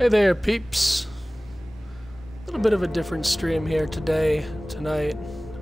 Hey there, peeps. A little bit of a different stream here today, tonight,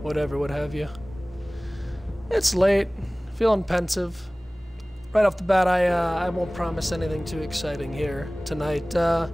whatever, what have you. It's late, feeling pensive. Right off the bat, I uh, I won't promise anything too exciting here tonight. Uh,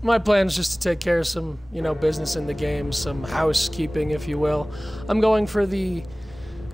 my plan is just to take care of some, you know, business in the game, some housekeeping, if you will. I'm going for the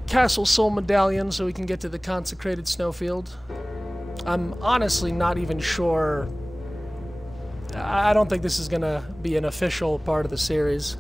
Castle Sol Medallion so we can get to the consecrated snowfield. I'm honestly not even sure. I don't think this is gonna be an official part of the series,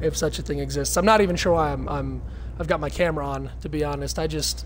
if such a thing exists. I'm not even sure why I'm, I'm I've got my camera on. To be honest, I just,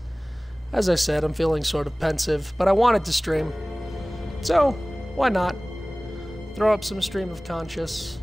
as I said, I'm feeling sort of pensive, but I wanted to stream, so why not? Throw up some stream of conscious.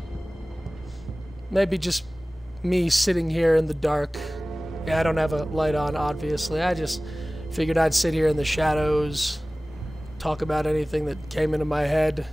Maybe just me sitting here in the dark. Yeah, I don't have a light on, obviously. I just figured I'd sit here in the shadows, talk about anything that came into my head.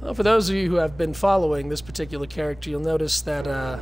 Well, for those of you who have been following this particular character, you'll notice that uh,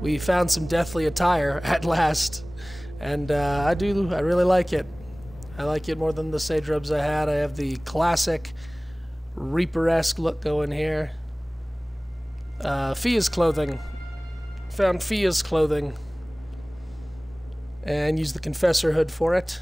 we found some deathly attire at last. And uh, I do, I really like it. I like it more than the Sage Robes I had. I have the classic Reaper-esque look going here. Uh, Fia's clothing. Found Fia's clothing. And use the Confessor hood for it.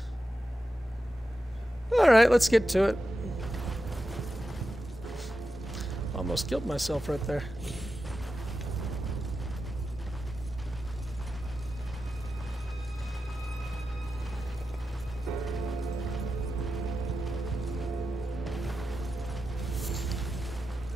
Alright, let's get to it. Almost killed myself right there.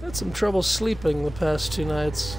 Had some trouble sleeping the past two nights.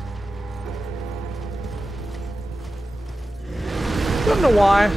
Don't know why.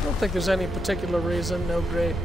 I Don't think there's any particular reason, no great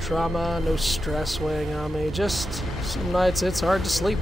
trauma, no stress weighing on me. Just some nights it's hard to sleep.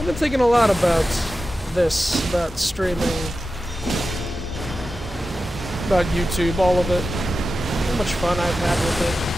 I've been thinking a lot about this, about streaming, about YouTube, all of it. How much fun I've had with it.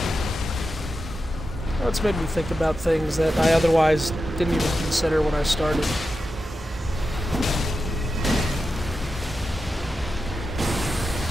Well, it's made me think about things that I otherwise didn't even consider when I started.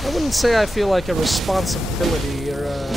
I wouldn't say I feel like a responsibility or a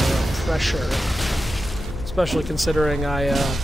pressure, especially considering I, uh,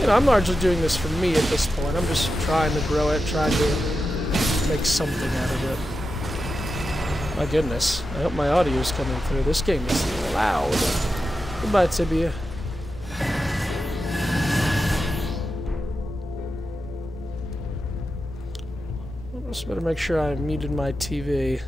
you know, I'm largely doing this for me at this point. I'm just trying to grow it, trying to make something out of it. My goodness, I hope my audio is coming through. This game is loud. Goodbye, Tibia. Just better make sure I muted my TV.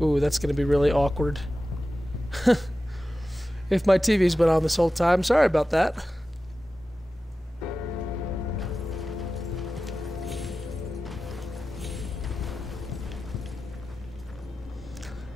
Ooh, that's gonna be really awkward. if my TV's been on this whole time, sorry about that.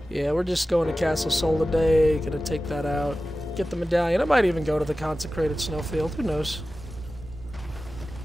Yeah, we're just going to Castle Sol today, gonna take that out, get the medallion. I might even go to the consecrated snowfield, who knows.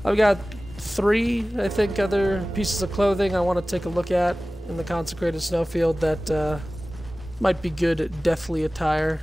I've got three, I think, other pieces of clothing I want to take a look at in the consecrated snowfield that uh, might be good deathly attire.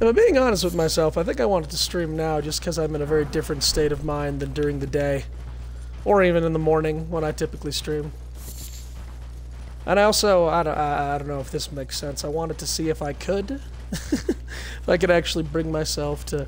If I'm being honest with myself, I think I wanted to stream now just because I'm in a very different state of mind than during the day. Or even in the morning when I typically stream. And I also, I don't, I, I don't know if this makes sense, I wanted to see if I could. if I could actually bring myself to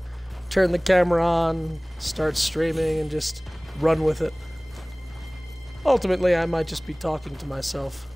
turn the camera on, start streaming, and just run with it. Ultimately, I might just be talking to myself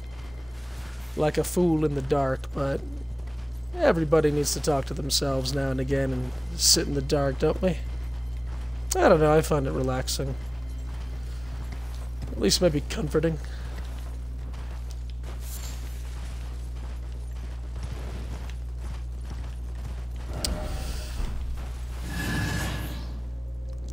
like a fool in the dark, but everybody needs to talk to themselves now and again and sit in the dark, don't we? I don't know, I find it relaxing. At least maybe comforting.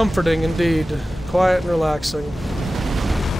Comforting indeed. Quiet and relaxing.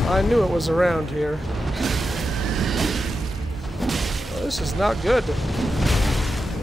I knew it was around here. Oh, this is not good.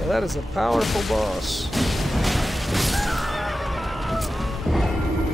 that is a powerful boss.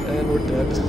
And we're dead.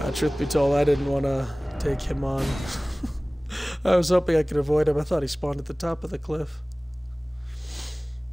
Uh, truth be told, I didn't want to take him on. I was hoping I could avoid him. I thought he spawned at the top of the cliff.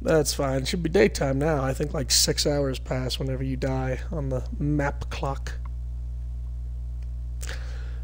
That's fine. It should be daytime now. I think like six hours pass whenever you die on the map clock.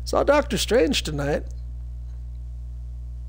Saw Doctor Strange tonight.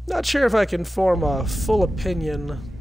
Not sure if I can form a full opinion.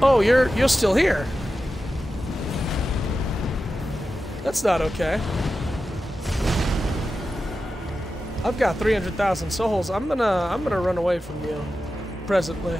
Oh, you're you're still here. That's not okay. I've got 300,000 souls. I'm gonna I'm gonna run away from you presently.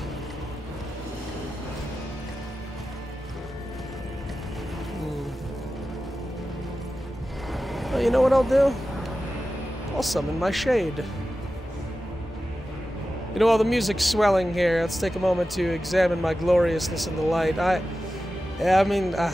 Hmm. Well, you know what I'll do? I'll summon my shade. You know, while the music's swelling here, let's take a moment to examine my gloriousness in the light. I, I mean, uh,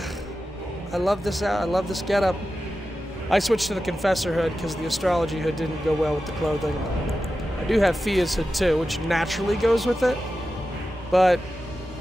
I love this out. I love this getup. I switched to the Confessor hood because the Astrology hood didn't go well with the clothing. I do have Fia's hood too, which naturally goes with it, but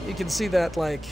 you can see that, like,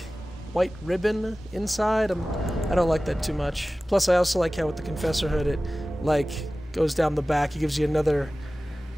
white ribbon inside. I'm, I don't like that too much. Plus, I also like how with the Confessor hood, it, like, goes down the back. It gives you another,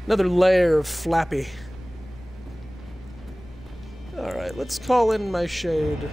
another layer of flappy. Alright, let's call in my shade.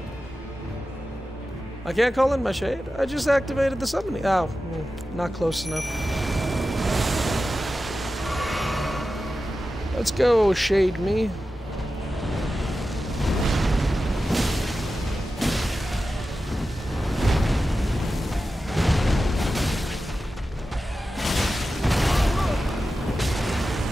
I can't call in my shade. I just activated the summoning. Oh, not close enough. Let's go, shade me.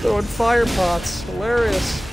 Throwing fire pots. Hilarious.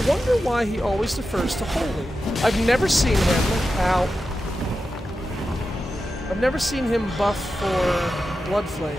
I wonder why he always defers to holy. I've never seen him. Ow. I've never seen him buff for Blood Flame.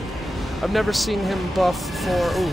I've never seen him buff for. Ooh,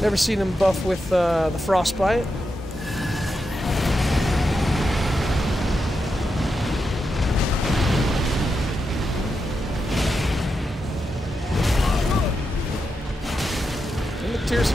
Never seen him buff with uh, the Frostbite.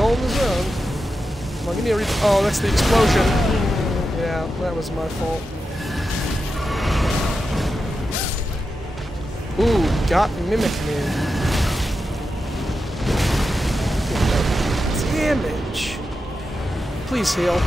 Holding his own. Come on, give me a Oh, that's the explosion. Yeah, that was my fault. Ooh, got Mimic Me. Damage. Please heal.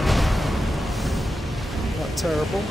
Not terrible.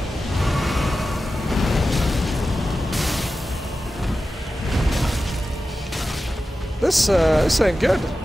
This, uh, this ain't good.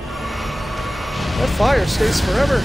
That fire stays forever.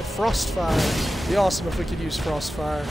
A frost fire. Be awesome if we could use frost fire.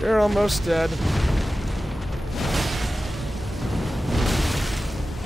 You're almost dead.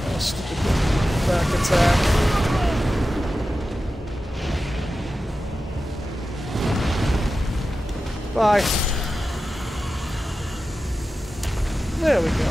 Oh, stupid back attack. Bye. There we go.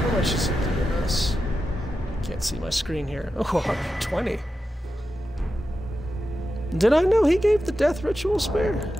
How much is it doing us? Can't see my screen here. Oh, 20. Did I know he gave the Death Ritual Spear?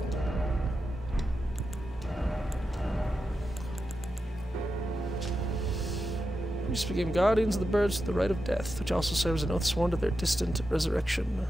Priests became guardians of the birds to the rite of death, which also serves an oath sworn to their distant resurrection.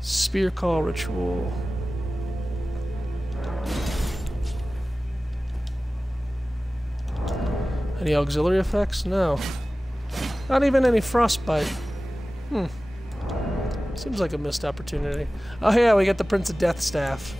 Spear call ritual. Any auxiliary effects? No. Not even any frostbite. Hmm. Seems like a missed opportunity. Oh yeah, we got the Prince of Death staff.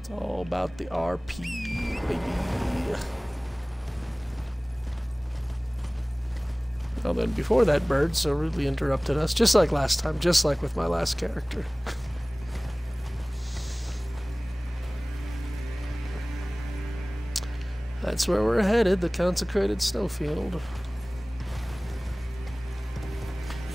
It's all about the RP, baby. Well then, before that bird so rudely interrupted us, just like last time, just like with my last character. That's where we're headed, the consecrated snowfield.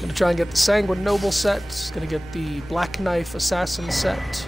Gonna try and get the Sanguine Noble set. Gonna get the Black Knife Assassin set.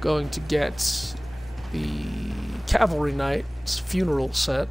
Going to get the Cavalry Knight's funeral set.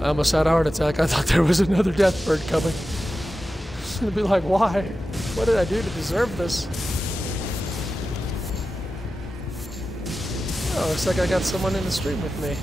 I almost had a heart attack. I thought there was another death bird coming. I'd be like, why? What did I do to deserve this? Oh, looks like I got someone in the stream with me.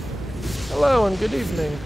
Hello and good evening.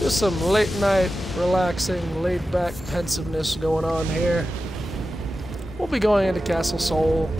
Just some late night, relaxing, laid back pensiveness going on here. We'll be going into Castle Sol.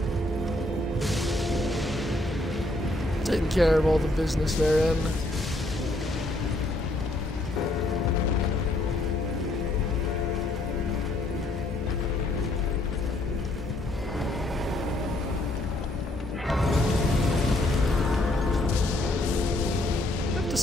Taking care of all the business therein.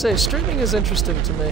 Say, streaming is interesting to me.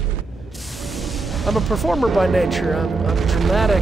I'm a performer by nature. I'm, I'm dramatic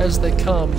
as they come,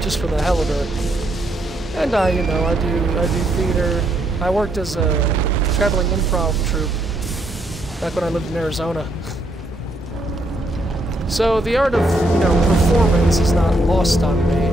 just for the hell of it. And I, you know, I do I do theater. I worked as a traveling improv troupe back when I lived in Arizona. so the art of you know performance is not lost on me.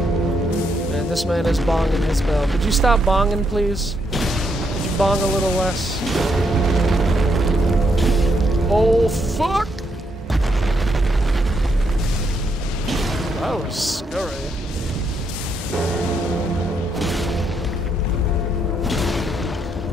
And this man is bonging his bell. Could you stop bonging, please? Could you bong a little less? Oh fuck! That was scary.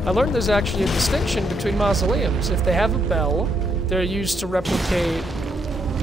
I learned there's actually a distinction between mausoleums. If they have a bell, they're used to replicate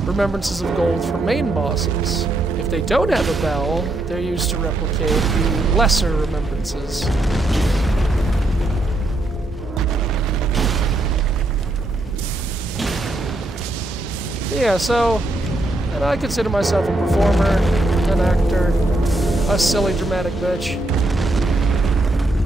remembrances of gold from main bosses. If they don't have a bell, they're used to replicate the lesser remembrances. Yeah, so and I consider myself a performer, an actor, a silly dramatic bitch.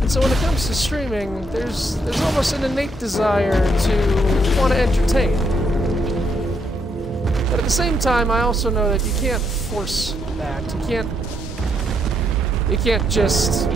And so when it comes to streaming, there's there's almost an innate desire to want to entertain. But at the same time, I also know that you can't force that. You can't you can't just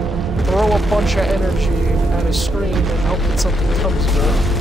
throw a bunch of energy at a screen and hope that something comes of.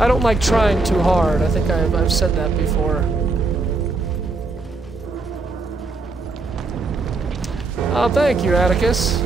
I don't like trying too hard. I think I've, I've said that before. Oh, thank you, Atticus.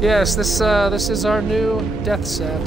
Yes, this uh, this is our new death set.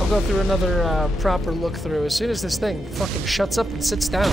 I'll go through another uh, proper look through as soon as this thing fucking shuts up and sits down.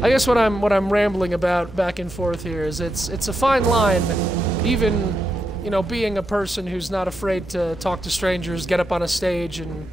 I guess what I'm what I'm rambling about back and forth here is it's it's a fine line, even you know being a person who's not afraid to talk to strangers, get up on a stage and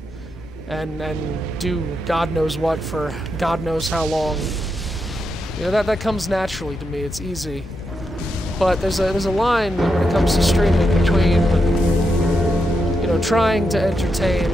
and and do God knows what for God knows how long. You know that that comes naturally to me. It's easy, but there's a there's a line when it comes to streaming between you know trying to entertain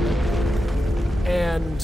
and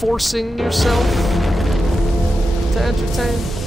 forcing yourself to entertain.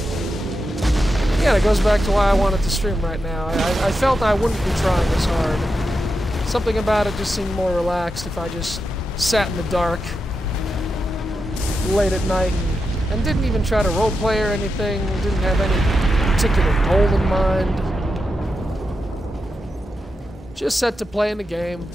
Yeah, it goes back to why I wanted to stream right now. I, I felt I wouldn't be trying as hard. Something about it just seemed more relaxed if I just sat in the dark late at night and, and didn't even try to roleplay or anything, didn't have any particular goal in mind. Just set to playing the game.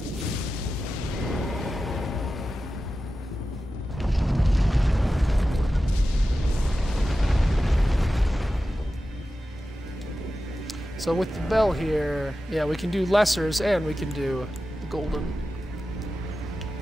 So with the bell here, yeah, we can do lessers and we can do the golden.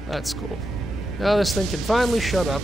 That's cool. Now this thing can finally shut up.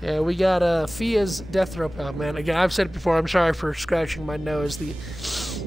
Yeah, we got uh, Fia's death rope. Oh man, again, I've said it before. I'm sorry for scratching my nose. The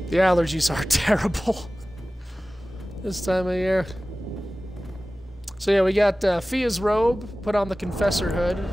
the allergies are terrible this time of year. So yeah, we got uh, Fia's robe. Put on the confessor hood.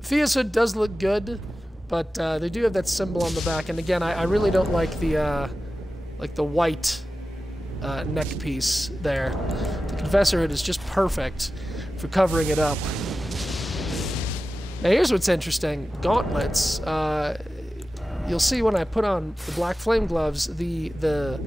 Fia's hood does look good. But uh, they do have that symbol on the back, and again, I, I really don't like the uh, like the white uh, neck piece there. The confessor hood is just perfect for covering it up. Now here's what's interesting: gauntlets. Uh, you'll see when I put on the black flame gloves, the the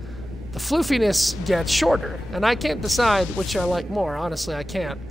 the floofiness gets shorter, and I can't decide which I like more. Honestly, I can't.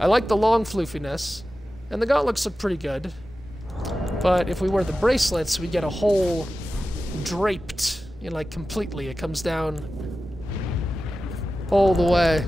I like the long floofiness, and the gauntlets look pretty good. But if we wear the bracelets, we get a whole draped, you know, like completely. It comes down all the way.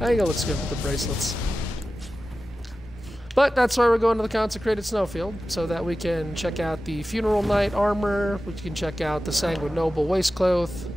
I think it looks good with the bracelets. But that's why we're going to the consecrated snowfield, so that we can check out the funeral Knight armor, we can check out the sanguine noble waistcloth,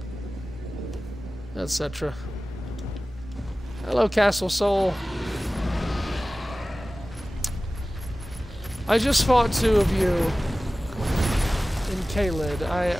etc. Hello, Castle Sol. I just fought two of you in Caelid. I.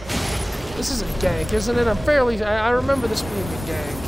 This is a gank, isn't it? I'm fairly. I, I remember this being a gank.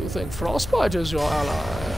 You think Frostbite is your ally?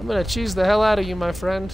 I'm gonna cheese the hell out of you, my friend.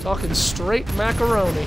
Talking straight macaroni.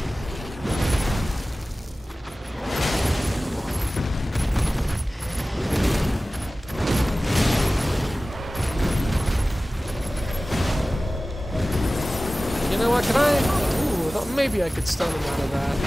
Maybe I could stun him out of that.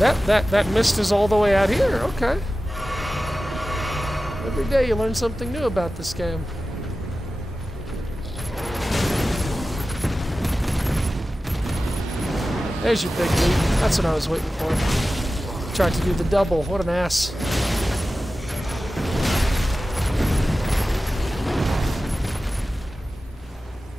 That, that, that mist is all the way out here, okay. Every day you learn something new about this game. There's your big lead. That's what I was waiting for. Tried to do the double. What an ass.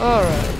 Alright.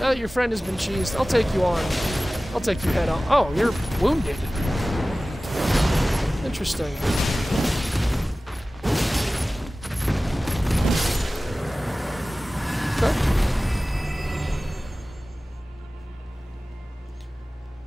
Now that your friend has been cheesed, I'll take you on. I'll take you head on. Oh, you're wounded. Interesting. Okay.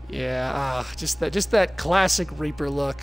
Yeah, ah, just that just that classic Reaper look.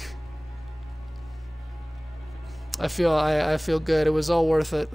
I feel I, I feel good. It was all worth it.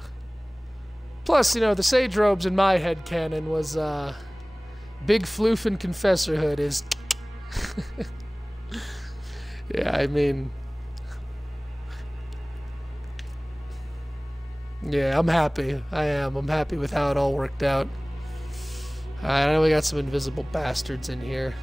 Plus, you know, the Sage Robes in my head canon was uh Big Floof and Confessorhood is Yeah, I mean Yeah, I'm happy. I am. I'm happy with how it all worked out. I know we got some invisible bastards in here.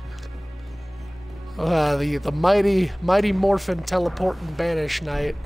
Uh, the the mighty mighty morphin teleport and banish knight.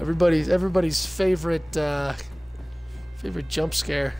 Everybody's everybody's favorite uh, favorite jump scare.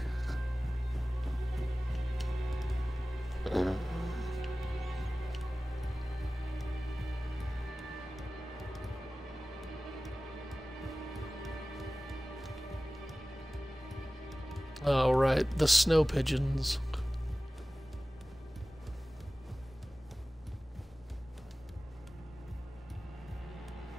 Oh, right, the snow pigeons.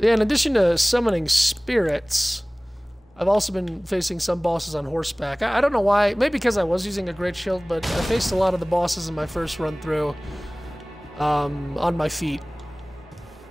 So yeah, in addition to summoning spirits, I've also been facing some bosses on horseback. I, I, don't know why, maybe because I was using a great shield, but I faced a lot of the bosses in my first run through um, on my feet.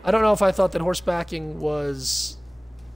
I don't know if I thought that horsebacking was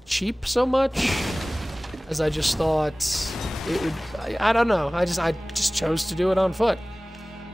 cheap so much, as I just thought it would. I, I, don't know. I just I just chose to do it on foot.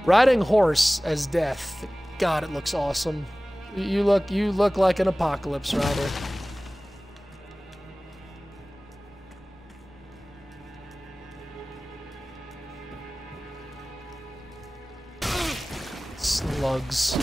Riding horse as death. God, it looks awesome. You look you look like an apocalypse rider. Slugs.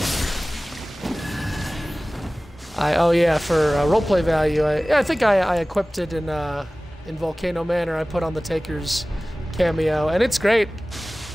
I oh yeah for uh, roleplay value I yeah, I think I, I equipped it in uh, in Volcano Manor I put on the Taker's cameo and it's great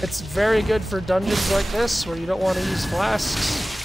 it's very good for dungeons like this where you don't want to use flasks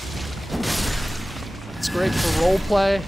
it's great for roleplay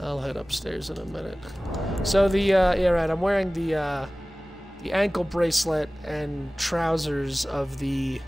I'll head upstairs in a minute so the uh, yeah right I'm wearing the uh, the ankle bracelet and trousers of the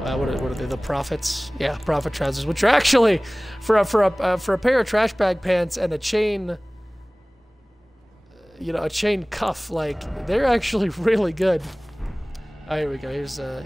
uh, what, are, what are they? The prophets? Yeah, prophet trousers, which are actually for a, for a uh, for a pair of trash bag pants and a chain. Uh, you know, a chain cuff. Like they're actually really good. Oh, here we go. Here's uh,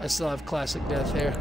I still have classic death here,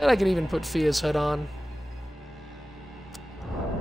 and I can even put Fia's hood on.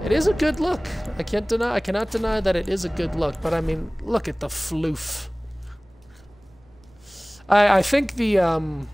It is a good look. I can't deny. I cannot deny that it is a good look. But I mean, look at the floof. I, I think the, um,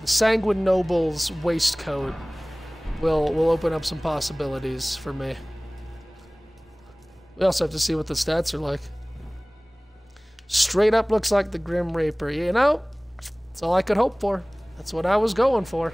the Sanguine Noble's waistcoat will will open up some possibilities for me. We also have to see what the stats are like. Straight up looks like the Grim Reaper. You know, that's all I could hope for. That's what I was going for.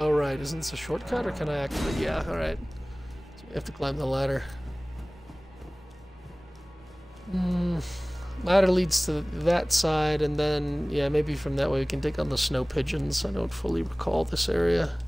Alright, isn't this a shortcut or can I actually? Yeah, alright. So we have to climb the ladder. Hmm. Ladder leads to that side, and then, yeah, maybe from that way we can take on the snow pigeons. I don't fully recall this area.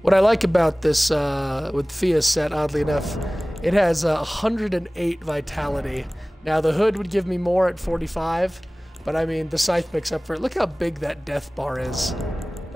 What I like about this uh, with Fia set, oddly enough, it has uh, 108 vitality. Now the hood would give me more at 45, but I mean the scythe makes up for it. Look how big that death bar is.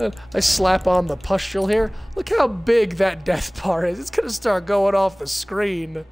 Uh, I slap on the pustule here. Look how big that death bar is. It's gonna start going off the screen.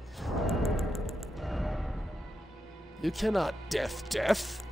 You cannot death death.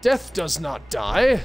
Death does not die.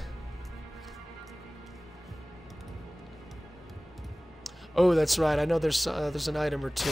Oh, that's right. I know there's uh, there's an item or two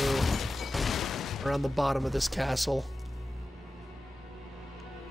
around the bottom of this castle.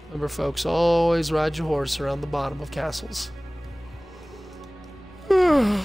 Remember, folks, always ride your horse around the bottom of castles. I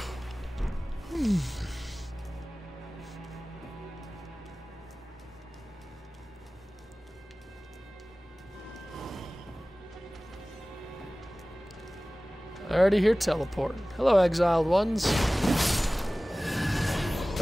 already hear teleporting. Hello, exiled ones.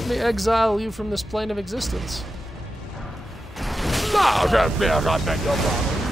Let me exile you from this plane of existence. I beg your pardon.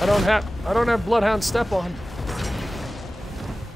I don't have I don't have Bloodhound step on.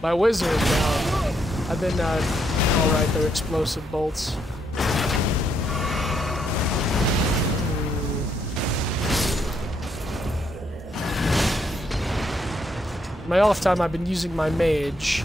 My wizard now. I've been uh alright, they're explosive bolts. My off time I've been using my mage.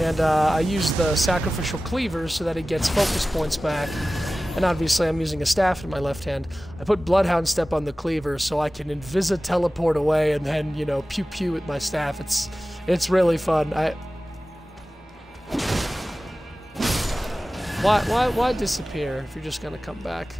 And uh, I use the sacrificial cleaver so that it gets focus points back. And obviously I'm using a staff in my left hand. I put Bloodhound Step on the cleaver so I can invisa teleport away and then, you know, pew pew with my staff. It's it's really fun. I Why why why disappear if you're just gonna come back?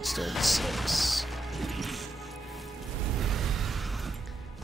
Still six.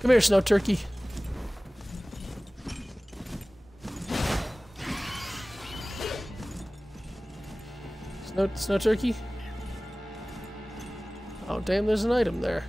Come here, snow turkey. Snow, snow turkey? Oh, damn, there's an item there.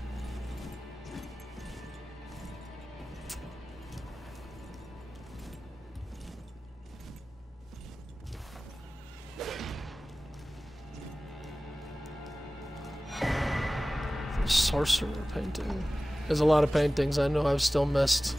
Sorcerer painting. There's a lot of paintings I know I've still missed.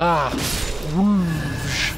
Ah, Rouge.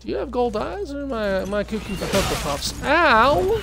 Do you have gold eyes or am I, am I cuckoo for Cocoa Puffs? Ow!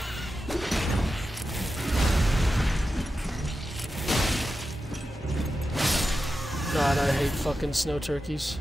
God, I hate fucking snow turkeys.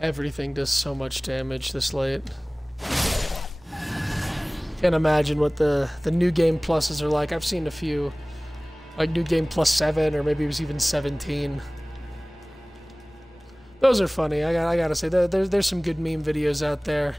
Everything does so much damage this late. Can't imagine what the, the new game pluses are like. I've seen a few, like new game plus 7, or maybe it was even 17. Those are funny, I, I gotta say. There, there's, some good meme videos out there.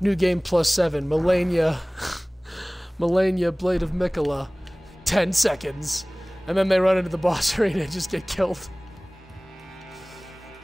New game plus 7, Malenia, Malenia Blade of Miquella, 10 seconds. And then they run into the boss arena and just get killed.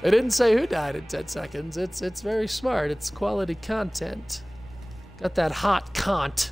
It didn't say who died in 10 seconds. It's it's very smart. It's quality content. Got that hot cont.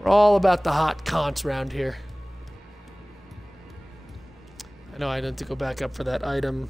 We're all about the hot cont around here. I know I need to go back up for that item.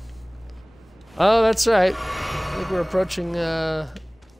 Oh, that's right. I think we're approaching uh,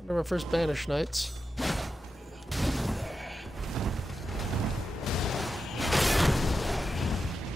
one of our first Banish Knights.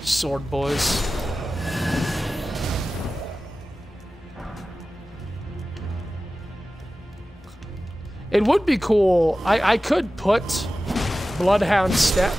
Sword boys. It would be cool. I, I could put Bloodhound Step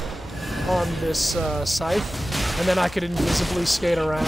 on this uh, scythe, and then I could invisibly skate around.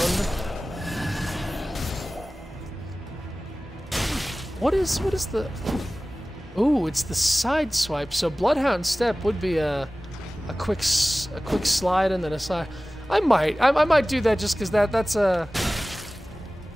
What is what is the Ooh, it's the side swipe. So Bloodhound Step would be a a quick a quick slide and then a side. I might I, I might do that just because that that's a.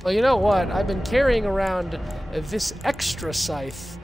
Well, you know what? I've been carrying around this extra scythe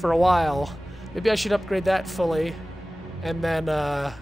for a while. Maybe I should upgrade that fully, and then uh,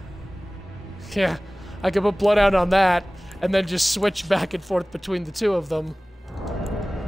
yeah, I could put Bloodhound on that, and then just switch back and forth between the two of them.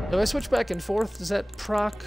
If I switch back and forth, does that proc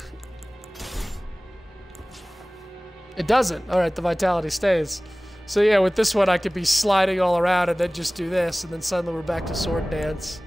it doesn't. All right, the vitality stays. So yeah, with this one, I could be sliding all around and then just do this, and then suddenly we're back to sword dance.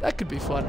That could be fun.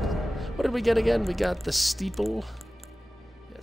What did we get again? We got the steeple.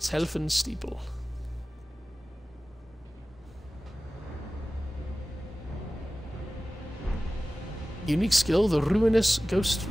Yes, Helphen steeple. Unique skill, the ruinous ghost.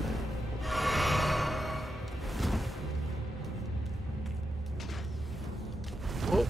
Oh,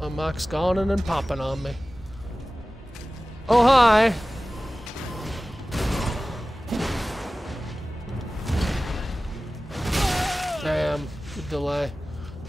uh, my mic's gone and popping on me. Oh, hi. Damn, good delay.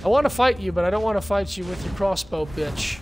I want to fight you, but I don't want to fight you with your crossbow, bitch.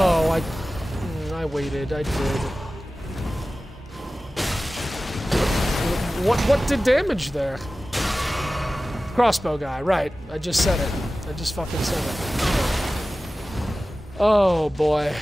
Oh, I, mm, I waited. I did. What what did damage there? Crossbow guy, right. I just said it. I just fucking said it. Oh boy.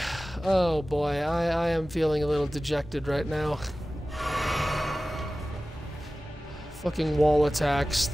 Oh boy. I, I am feeling a little dejected right now. Fucking wall attacks.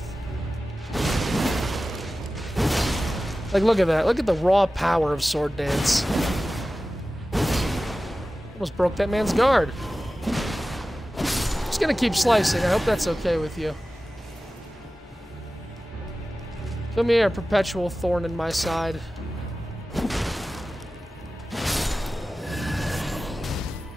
Like, look at that. Look at the raw power of Sword Dance. Almost broke that man's guard. Just gonna keep slicing. I hope that's okay with you. Come here, perpetual thorn in my side.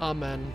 Amen.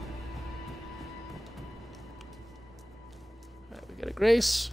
We get a grace.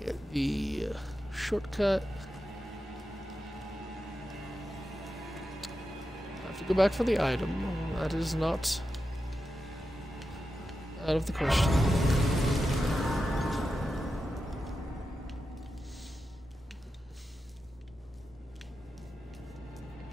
Get the uh, shortcut. have to go back for the item. That is not out of the question.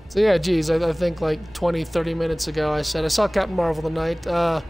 So yeah, geez, I, I, think like 20, 30 minutes ago I said I saw Captain Marvel tonight. Uh,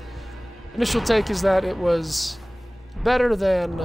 initial take is that it was better than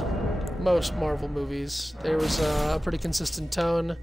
most Marvel movies. There was a pretty consistent tone.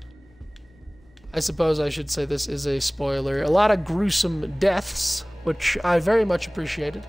I suppose I should say this is a spoiler. A lot of gruesome deaths, which I very much appreciated.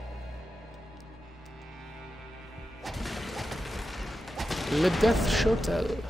Le Death Chotel.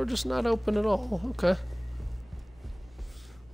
Door just not open at all. Okay.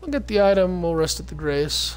I'll get the item, we'll rest at the grace.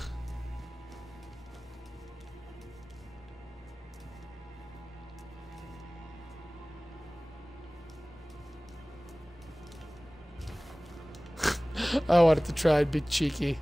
I wanted to try and be cheeky.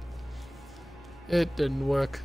It didn't work.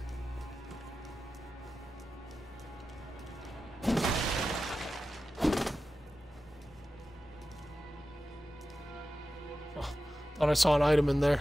Thought I saw an item in there.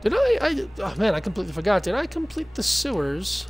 Did I, I, oh man, I completely forgot. Did I complete the sewers?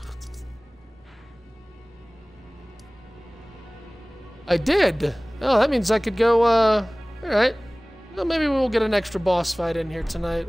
I did. Oh, that means I could go, uh, alright. Well, maybe we'll get an extra boss fight in here tonight.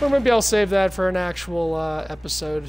Or maybe I'll save that for an actual, uh, episode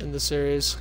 in the series.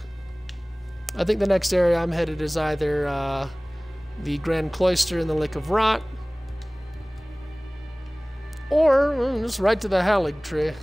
I think the next area I'm headed is either, uh, the Grand Cloister in the Lake of Rot, or well, just right to the Haligtree.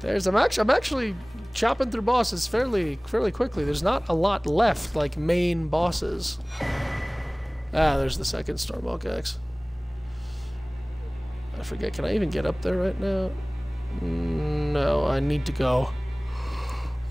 There's I'm actually I'm actually chopping through bosses fairly fairly quickly. There's not a lot left like main bosses. Ah, there's the second Stormhawk Axe. I forget. Can I even get up there right now? No, I need to go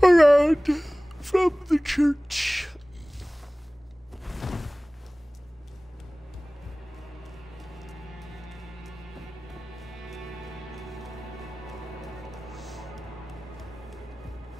around from the church.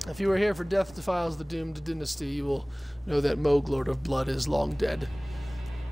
If you were here for Death Defiles the Doomed Dynasty, you will know that Mohg Lord of Blood is long dead.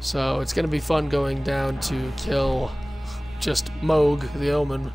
So it's going to be fun going down to kill just Mohg the Omen.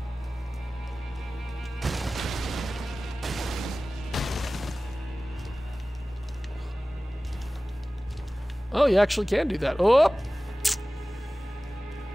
Oh, you actually can do that. Oh!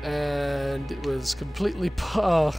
And it was completely... Uh,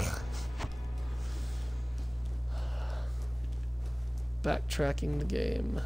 backtracking the game.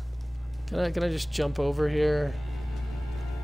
Can I, can I just jump over here?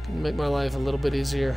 Can make my life a little bit easier.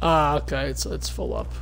Ah, okay, it's it's full up.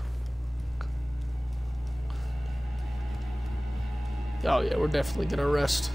Oh yeah, we're definitely gonna rest.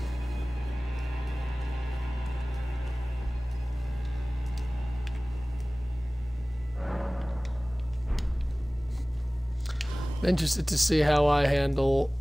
I'm interested to see how I handle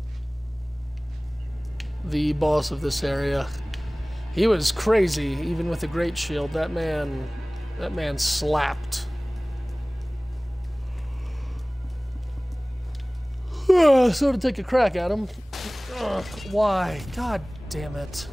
the boss of this area. He was crazy, even with a great shield. That man, that man slapped. So to take a crack at him. Why? God damn it.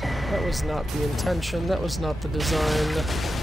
That was not the intention. That was not the design.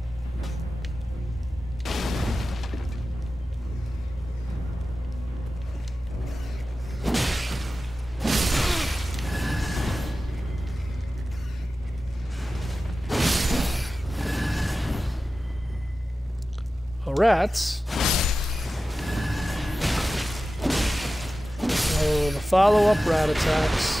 Follow-up rat attacks.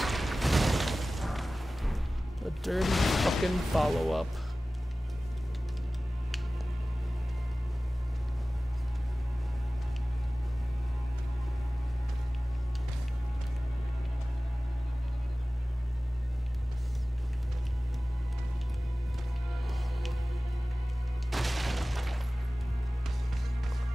A dirty fucking follow-up.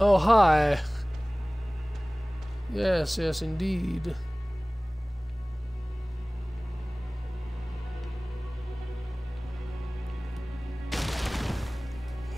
Oh, hi. Yes, yes, indeed.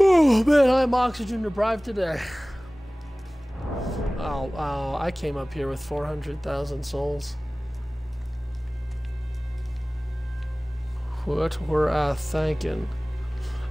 Oh, man, I'm oxygen deprived today. Oh, oh, I came up here with 400,000 souls. What were I thinking?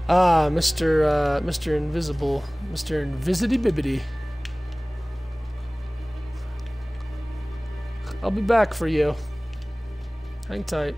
Ah, Mr. Uh, Mr. Invisible. Mr. Invisity Bibbity. I'll be back for you. Hang tight.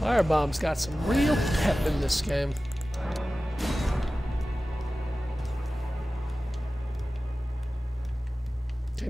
Firebomb's got some real pep in this game.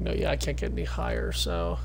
No, yeah, I can't get any higher, so...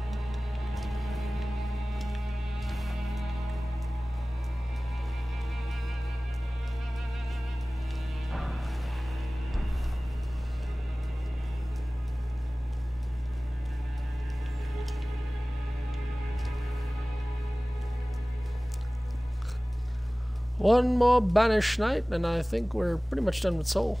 One more Banished Knight, and I think we're pretty much done with Sol.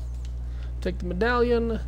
Take the medallion,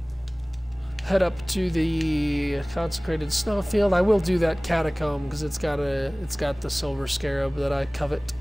head up to the consecrated snowfield. I will do that catacomb because it's got a it's got the silver scarab that I covet.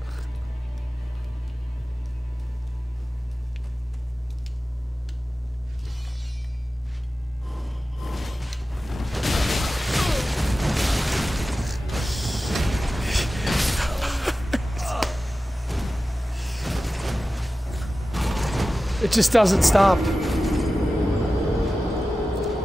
It just doesn't stop.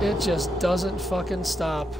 It just doesn't fucking stop.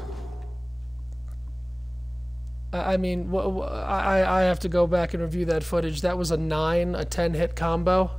I mean, I I have to go back and review that footage. That was a nine, a ten hit combo.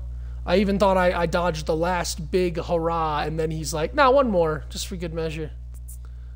I even thought I, I dodged the last big hurrah, and then he's like, "Nah, one more, just for good measure."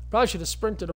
Probably should have sprinted.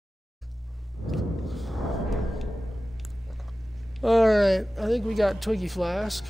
All right, I think we got Twiggy Flask.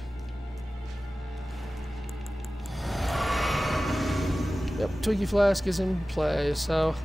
Yep, Twiggy Flask is in play, so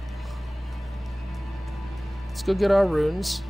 let's go get our runes.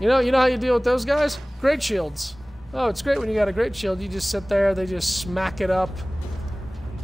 You know, you know how you deal with those guys? Great shields. Oh, it's great when you got a great shield. You just sit there, they just smack it up.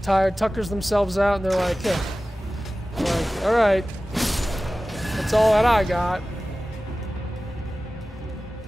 Tired, tuckers themselves out, and they're like, like, all right, that's all that I got.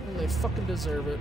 And they fucking deserve it.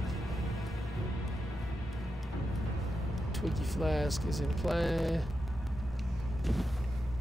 Twiggy Flask is in play.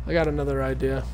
I got another idea.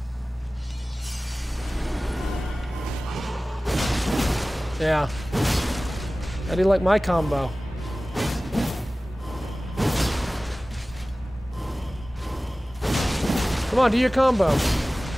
Yeah. How do you like my combo? Come on, do your combo.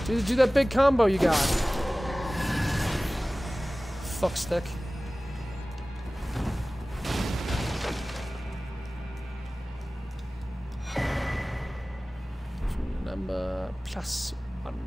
Do, do that big combo you got. Fuck stick. Plus one.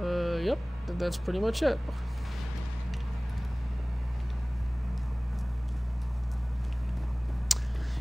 Uh, yep, that's pretty much it.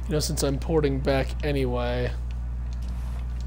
You know, since I'm porting back anyway,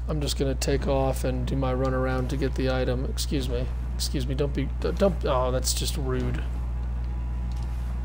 I'm just gonna take off and do my run around to get the item. Excuse me. Excuse me, don't be, don't, oh, that's just rude.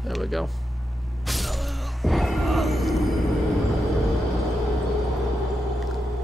There we go.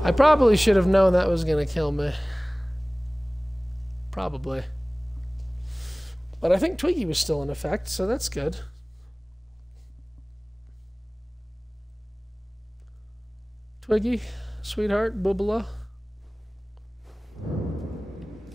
I probably should have known that was gonna kill me. Probably. But I think Twiggy was still in effect, so that's good. Twiggy, sweetheart, Boobala.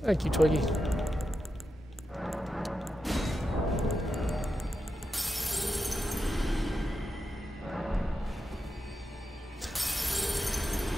Thank you, Twiggy.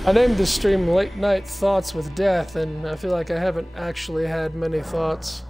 I named this stream Late Night Thoughts with Death, and I feel like I haven't actually had many thoughts.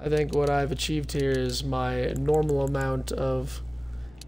I think what I've achieved here is my normal amount of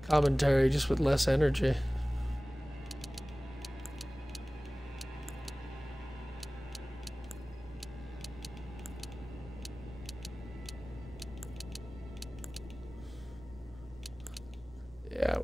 commentary, just with less energy.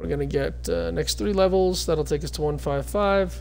We're gonna get uh, next three levels. That'll take us to 155.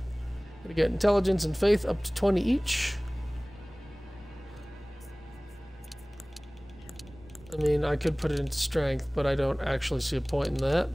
Gonna get intelligence and faith up to 20 each. I mean, I could put it into strength, but I don't actually see a point in that.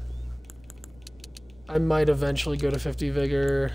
I might eventually go to 50 vigor.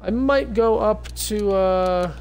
I might go up to uh,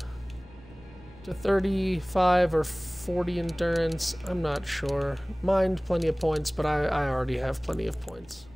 to 35 or 40 endurance. I'm not sure. Mind plenty of points, but I, I already have plenty of points.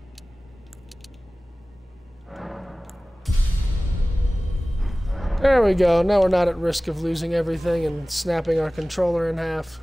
There we go. Now we're not at risk of losing everything and snapping our controller in half.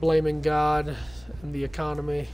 Blaming God and the economy.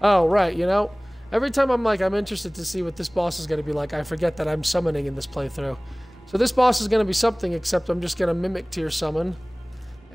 Oh, right, you know, every time I'm like, I'm interested to see what this boss is going to be like, I forget that I'm summoning in this playthrough. So this boss is going to be something, except I'm just going to mimic Tear Summon.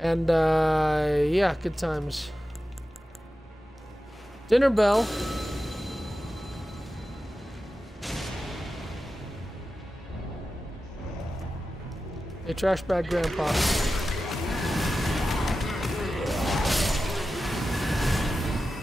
And, uh, yeah, good times. Dinner bell. Hey, trash bag grandpa.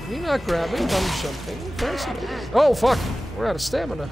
Can you not grab me? Jumping. Fascinating. Oh, fuck. We're out of stamina.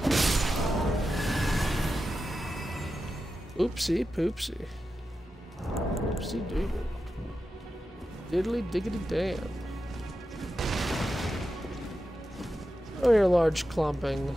Oopsie poopsie. Oopsie doodle. Diddly diggity damn. Oh, you're large clumping.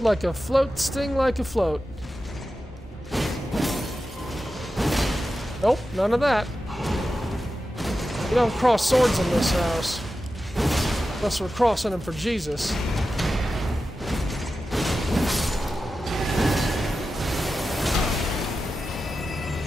Float like a float, sting like a float. Nope, none of that. We don't cross swords in this house. Unless we're crossing them for Jesus.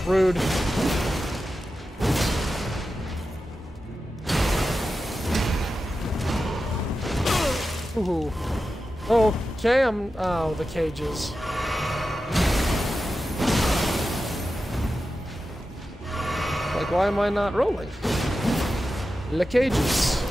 Rude. Ooh. Okay, I'm... Oh, the cages. Like, why am I not rolling? The cages.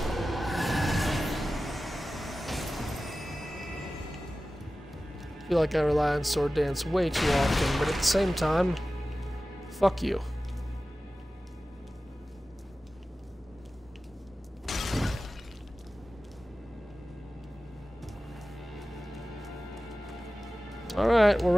feel like I rely on sword dance way too often, but at the same time, fuck you.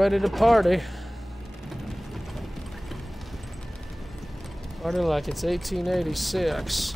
Ready to party. Party like it's 1886.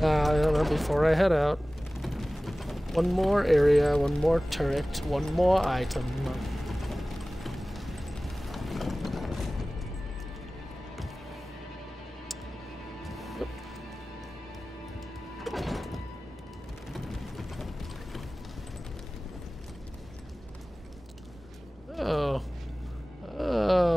Uh, before I head out. One more area, one more turret, one more item.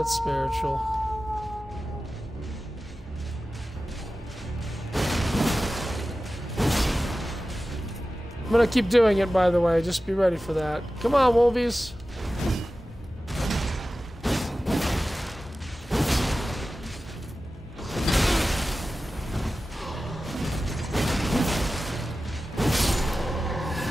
That's spiritual. I'm gonna keep doing it by the way, just be ready for that. Come on, Wolvies.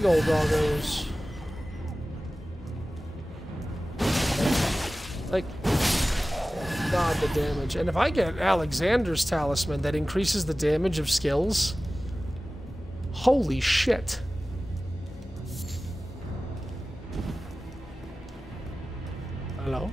Big old doggos. Like, God, the damage. And if I get Alexander's talisman that increases the damage of skills, holy shit. Hello?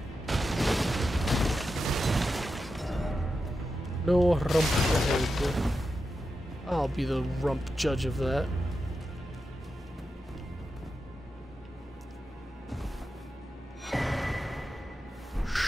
No rump. I'll be the rump judge of that.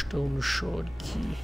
Stone Sword Key.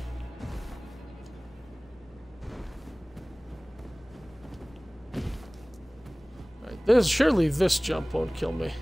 This surely this jump won't kill me.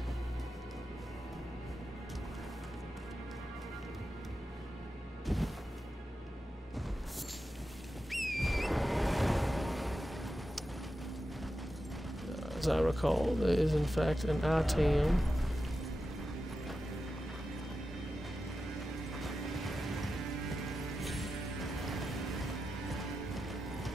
As I recall, there is in fact an ATM.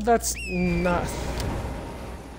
That's not...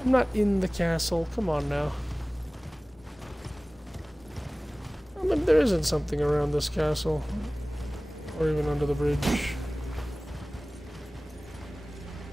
I'm not in the castle. Come on now. I mean, there isn't something around this castle. Or even under the bridge.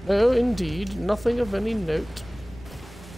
No, indeed. Nothing of any note.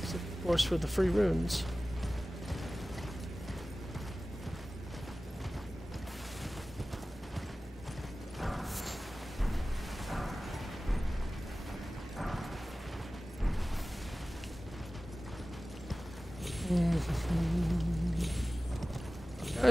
Except, of course, for the free runes.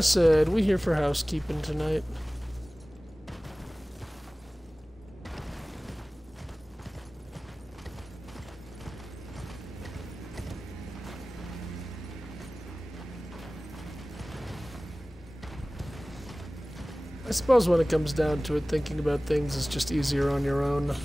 I said, we here for housekeeping tonight. I suppose when it comes down to it, thinking about things is just easier on your own.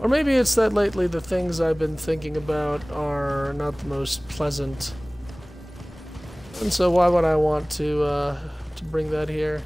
Or maybe it's that lately the things I've been thinking about are not the most pleasant. And so why would I want to, uh, to bring that here?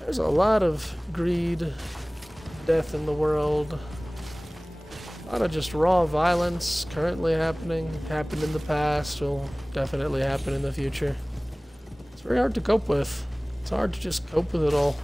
There's a lot of greed, death in the world. A lot of just raw violence currently happening, happened in the past, will definitely happen in the future. It's very hard to cope with. It's hard to just cope with it all.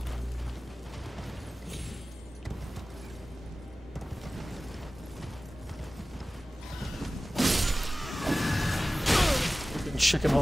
Chicken.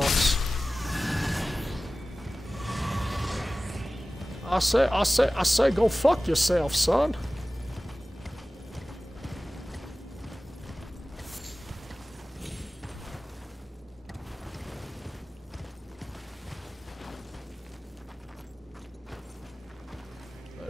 I say, I say, I say, go fuck yourself, son.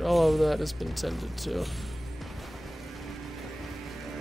All of that has been tended to.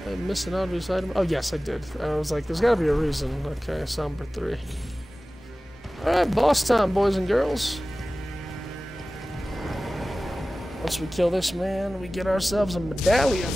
Uh, I miss an obvious item? Oh, yes, I did. I was like, there's gotta be a reason. Okay, Somber 3. Alright, boss time, boys and girls. Once we kill this man, we get ourselves a medallion.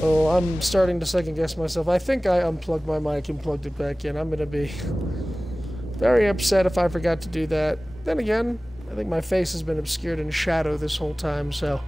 Oh, I'm starting to second guess myself. I think I unplugged my mic and plugged it back in. I'm gonna be very upset if I forgot to do that. Then again, I think my face has been obscured in shadow this whole time, so...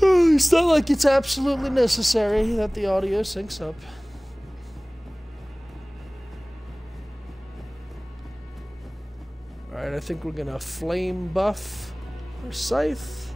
It's not like it's absolutely necessary that the audio syncs up. Alright, I think we're gonna flame buff our scythe.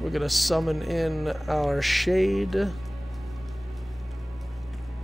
We're gonna summon in our shade.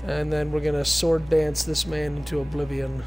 And then we're gonna sword dance this man into oblivion.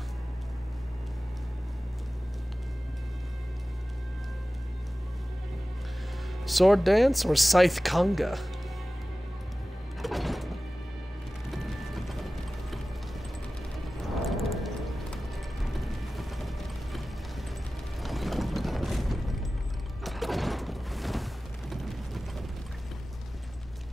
Sword dance or scythe conga?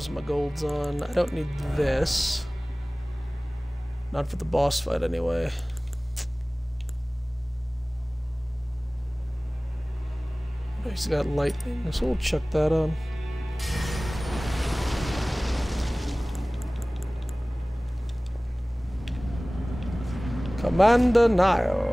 Those. My gold's on. I don't need this. Not for the boss fight, anyway. He's got lightning, so we'll chuck that on. Commander Niall.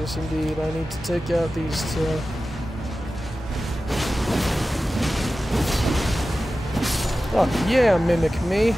Yes, indeed. I need to take out these two. Uh, oh, yeah, mimic me.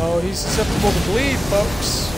Oh, he's susceptible to bleed, folks.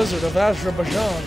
Blizzard of Azerbaijan.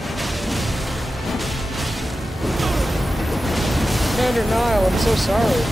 Commander Niall, I'm so sorry.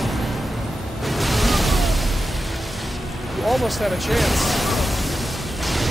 You almost had a chance.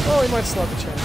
Oh, he might still have a chance.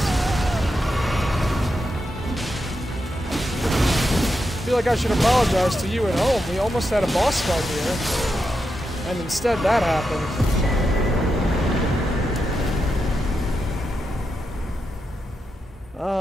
I feel like I should apologize to you at home. We almost had a boss fight here. And instead that happened.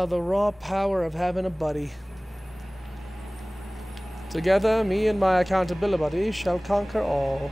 The raw power of having a buddy. Together, me and my accountability buddy shall conquer all.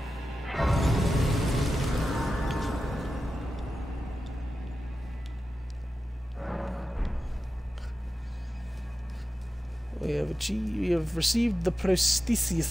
We have achieved, we have received the prosthesis.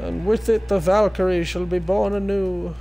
And with it the Valkyrie shall be born anew.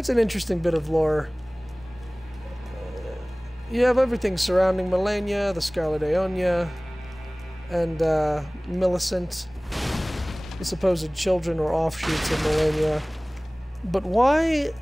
That's an interesting bit of lore. You have everything surrounding Malenia, the Scarlet Aeonia, and uh, Millicent, the supposed children or offshoots of Malenia. But why,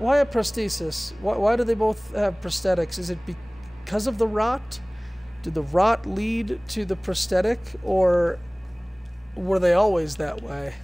why a prosthesis? Why, why do they both have prosthetics? Is it because of the rot? Did the rot lead to the prosthetic, or were they always that way?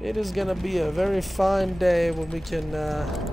It is gonna be a very fine day when we can uh,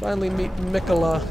Finally meet Miquella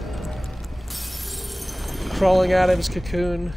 Crawling out of his cocoon.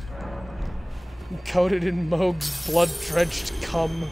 Coated in Mohg's blood-drenched cum.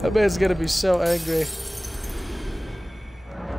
That man's gonna be so angry.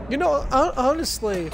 You know, honestly...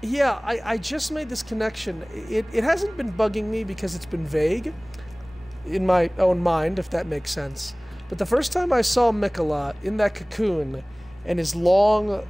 Yeah, I, I just made this connection. It, it hasn't been bugging me because it's been vague in my own mind, if that makes sense. But the first time I saw Miquella in that cocoon and his long,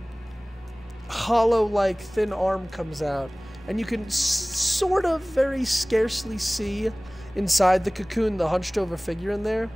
hollow-like thin arm comes out, and you can sort of very scarcely see inside the cocoon the hunched over figure in there.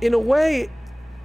In a way,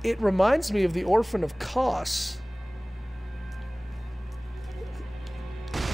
it reminds me of the Orphan of Kos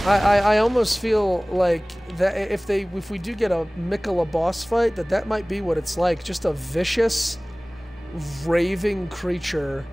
I, I, I almost feel like that if they if we do get a Miquella boss fight, that that might be what it's like. Just a vicious, raving creature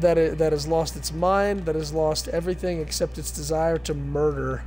that it, that has lost its mind, that has lost everything except its desire to murder.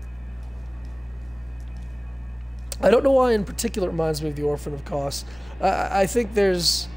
I don't know why in particular it reminds me of the Orphan of Kos. Uh, I think there's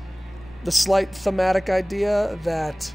the slight thematic idea that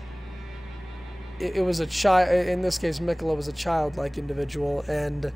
it, it was a child. In this case, Miquella was a childlike individual, and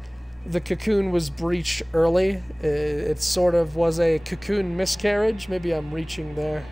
the cocoon was breached early. It, it sort of was a cocoon miscarriage. Maybe I'm reaching there.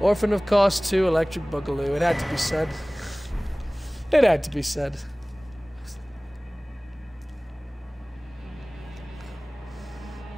Orphan of Kos 2, Electric Boogaloo. It had to be said. It had to be said.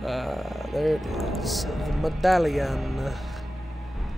Uh, there it is. The medallion.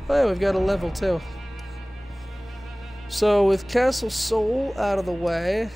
Oh yeah, we've got a level too. So with Castle Sol out of the way,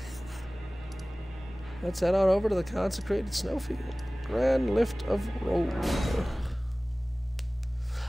let's head on over to the consecrated snowfield. Grand lift of road.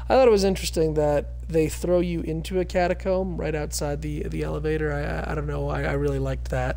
I thought it was interesting that they throw you into a catacomb right outside the the elevator. I I don't know. I, I really liked that.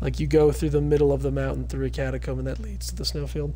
Like you go through the middle of the mountain through a catacomb and that leads to the snowfield.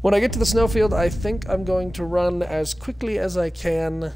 When I get to the snowfield, I think I'm going to run as quickly as I can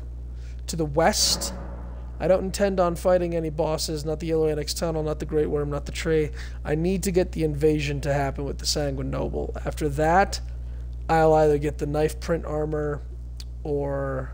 to the west I don't intend on fighting any bosses, not the Yelough Anix Tunnel, not the Great Worm, not the Tree. I need to get the invasion to happen with the Sanguine Noble. After that, I'll either get the knife print armor or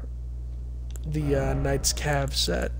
the uh, Knight's Cav set.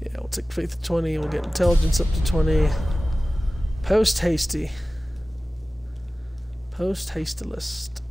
Yeah, we'll take Faith to 20, we'll get Intelligence up to 20. Post Hasty. Post haste list.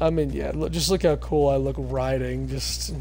I mean, yeah, look, just look how cool I look riding. Just.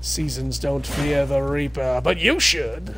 Seasons don't fear the Reaper, but you should.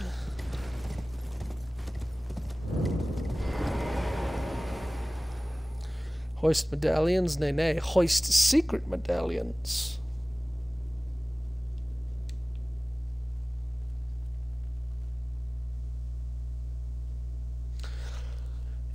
Hoist medallions? Nay, nay. Hoist secret medallions.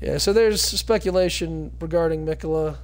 Yeah, so there's speculation regarding Miquella,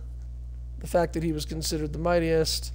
the fact that he was considered the mightiest,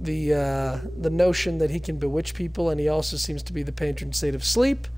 the uh, the notion that he can bewitch people, and he also seems to be the patron saint of sleep.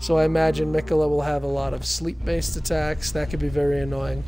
So I imagine Miquella will have a lot of sleep-based attacks. That could be very annoying.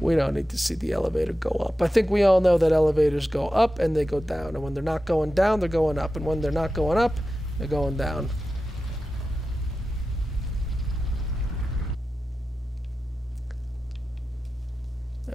we don't need to see the elevator go up. I think we all know that elevators go up and they go down. And when they're not going down, they're going up. And when they're not going up, they're going down.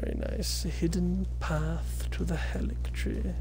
Very nice. Hidden path to the Haligtree.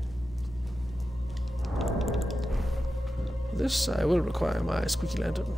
This I will require my squeaky lantern.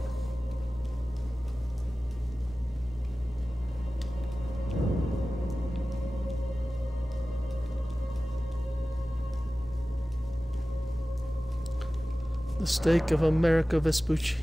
The stake of America Vespucci.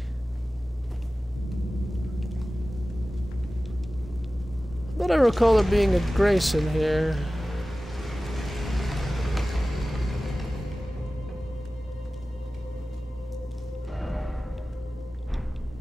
Thought I recall there being a grace in here.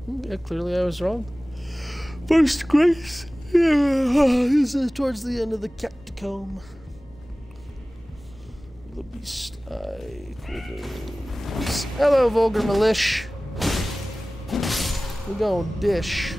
Hmm, yeah, clearly I was wrong. First grace. Yeah, this is towards the end of the catacomb. The beast eye. Hello, vulgar milish. We going dish.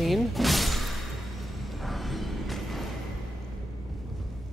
Mean.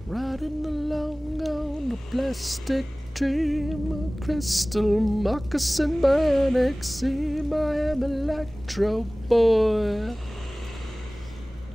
Riding along on a plastic dream, a crystal moccasin bionic seam. I am Electro Boy.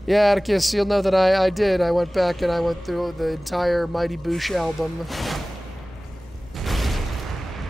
Yeah, Atticus, you'll know that I, I did. I went back and I went through the entire Mighty Boosh album.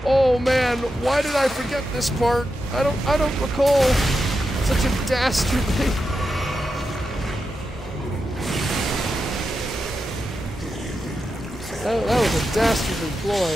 Oh man, why did I forget this part? I don't I don't recall such a dastardly That, that was a dastardly ploy.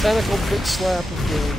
Tentacle bit slap of again.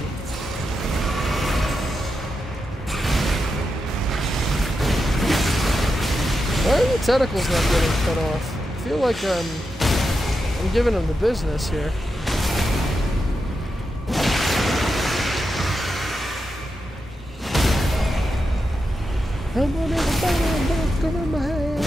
Why are the tentacles not getting cut off? I feel like I'm, I'm giving them the business here. Come on, everybody, walk around my head.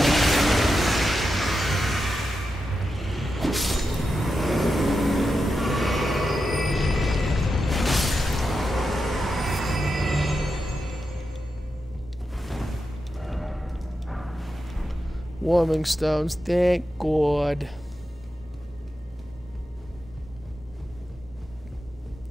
Warming stones, thank God.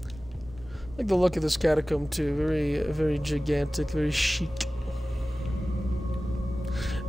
I like the look of this catacomb too. Very, very gigantic, very chic.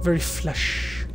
Very flush.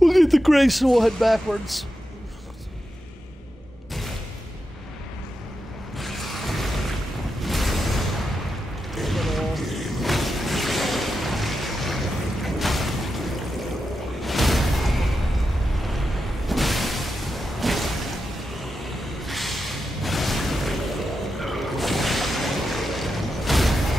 We'll get the we'll head backwards.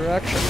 Interaction.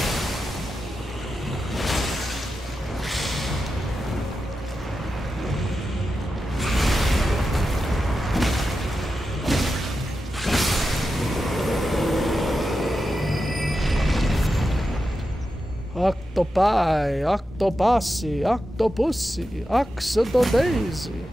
Octopi, octopussy, octopussy, oxydodaisy.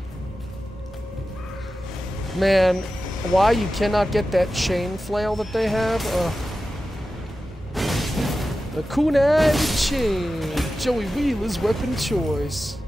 Man, why you cannot get that chain flail that they have? Ugh. The kunai chain, Joey Wheeler's weapon choice.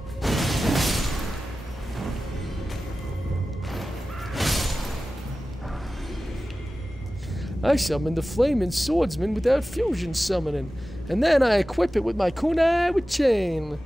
I summon the flaming swordsman without fusion summoning, and then I equip it with my kunai with chain.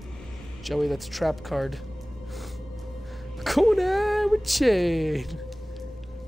Joey, that's a trap card. kunai with chain.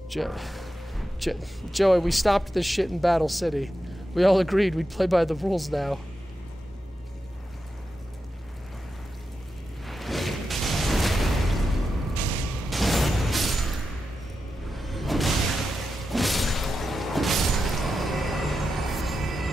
Jo- Jo- Joey, we stopped this shit in Battle City. We all agreed we'd play by the rules now.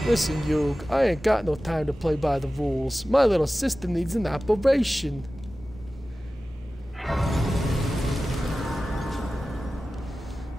Listen, Yug, I ain't got no time to play by the rules. My little sister needs an operation.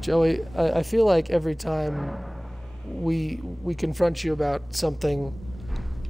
Joey, I, I feel like every time we we confront you about something,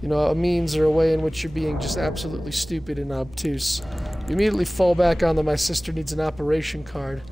you know, a means or a way in which you're being just absolutely stupid and obtuse, you immediately fall back on the my sister needs an operation card.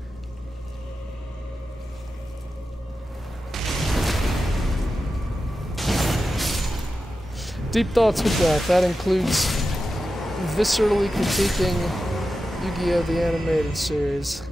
Deep thoughts with that. That includes viscerally critiquing Yu-Gi-Oh! the animated series.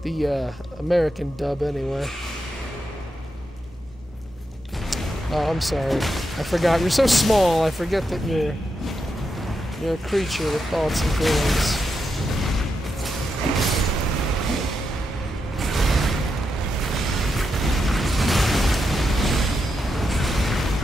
The uh, American dub, anyway. Oh, I'm sorry. I forgot. You're so small. I forget that you're you're a creature with thoughts and feelings.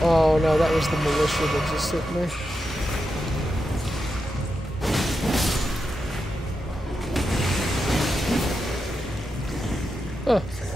Oh no, that was the militia that just hit me. Huh.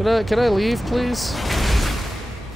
Can I can I leave, please?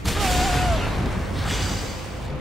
I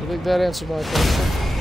think that answered my question.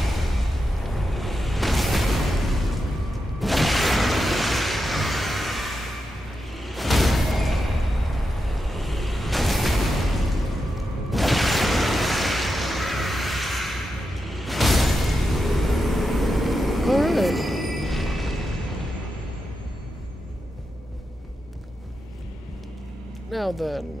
Now then.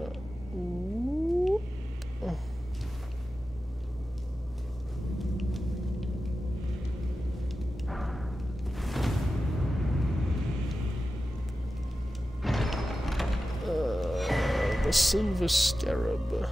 Uh, the silver scarab.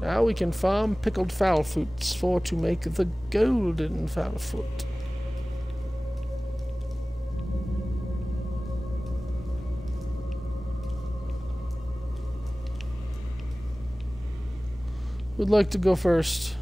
Now we can farm pickled fowl fruits for to make the golden fowl fruit. Would like to go first.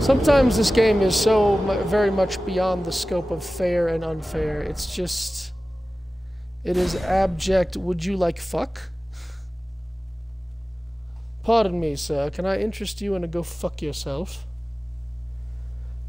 Sometimes this game is so very much beyond the scope of fair and unfair. It's just. It is abject. Would you like fuck? Pardon me, sir. Can I interest you in a go fuck yourself?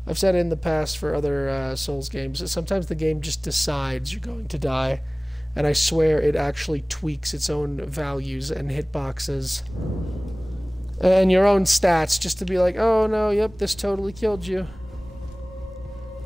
I've said in the past for other uh, Souls games that sometimes the game just decides you're going to die, and I swear it actually tweaks its own values and hitboxes and your own stats just to be like, oh no, yep, this totally killed you.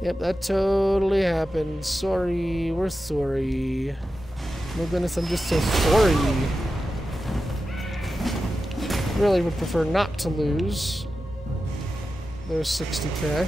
Yep, that totally happened. Sorry, we're sorry. Oh goodness, I'm just so sorry. Really would prefer not to lose. those 60k.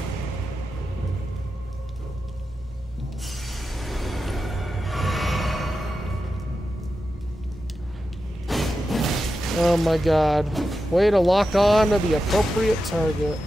Oh my god. Way to lock on to the appropriate target.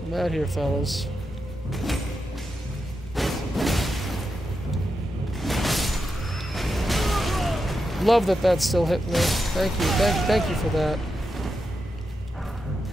Come out here, fellas. Love that that's still hitting me. Thank you. Thank, thank you for that.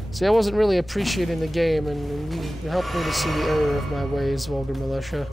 See, I wasn't really appreciating the game, and, you helped me to see the error of my ways, Vulgar Militia.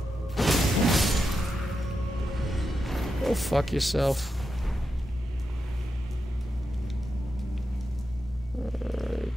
Oh, fuck yourself. Alright.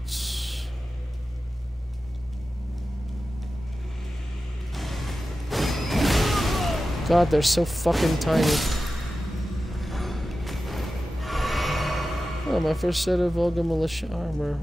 God, they're so fucking tiny. Oh, my first set of Vulgar Militia armor.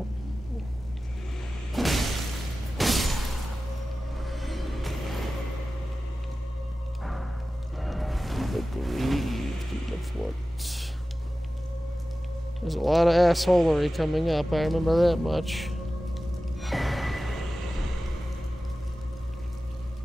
The Grieved of what? There's a lot of assholery coming up, I remember that much.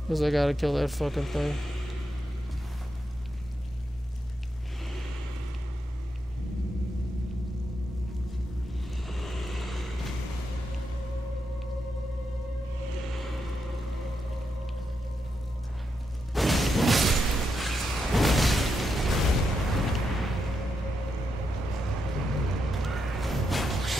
Because I gotta kill that fucking thing.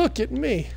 Look at me.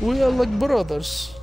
We are like brothers.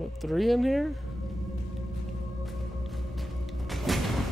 What, three in here?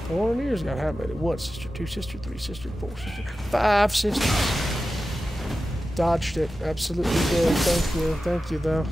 Here's got how many? One sister, two sister, three sister, four sister, five sisters. Dodged it. Absolutely did. Thank you. Thank you, though.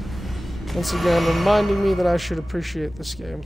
Once again, reminding me that I should appreciate this game.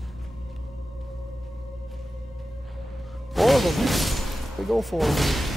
Four of them. We go for them.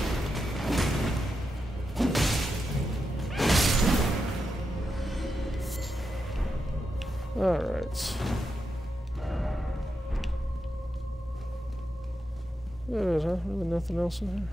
Nothing else in here?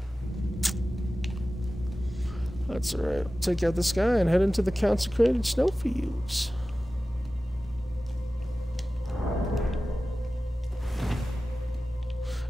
That's alright. Take out this guy and head into the consecrated snowfields.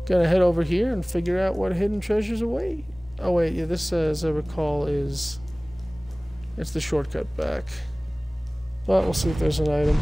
Gonna head over here and figure out what hidden treasures await. Oh wait, yeah, this, uh, as I recall, is... It's the shortcut back. But we'll see if there's an item.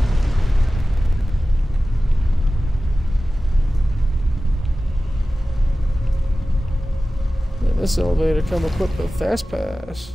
This elevator come equipped with Fast Pass.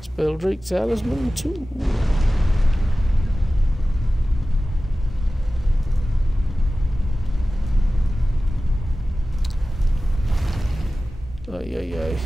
Spelldrake Talisman 2. Ay, ay, ay.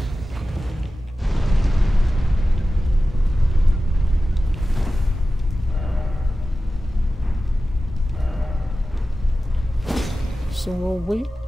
So in the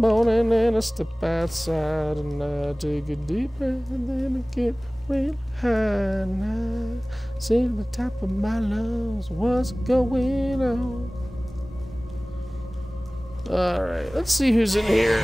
morning and I step outside and I take a deep breath and then I get real high and I see the top of my lungs. What's going on? Alright, let's see who's in here.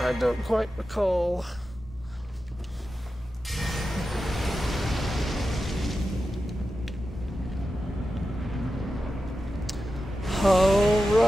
I don't quite recall.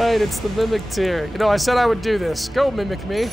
Alright, it's the Mimic Tear. You know, I said I would do this. Go, Mimic me.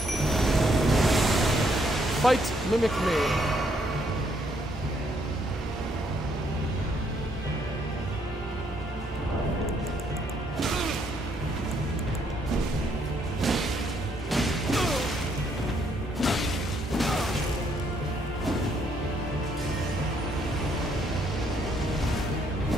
Fight, Mimic me.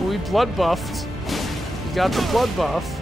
We blood buffed. You got the blood buff.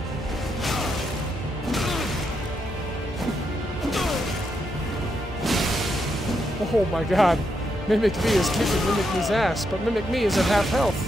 Oh my god. Mimic Me is kicking Mimic Me's ass, but Mimic Me is at half health.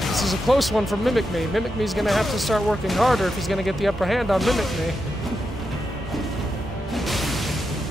This is a close one for Mimic Me. Mimic Me's gonna have to start working harder if he's gonna get the upper hand on Mimic Me.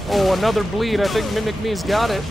Oh, another bleed. I think Mimic Me's got it.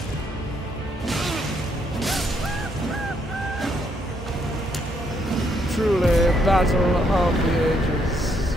Truly, a battle of the ages.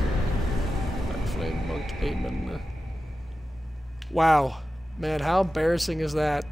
Black Flame Monk Aemon. Wow. Man, how embarrassing is that?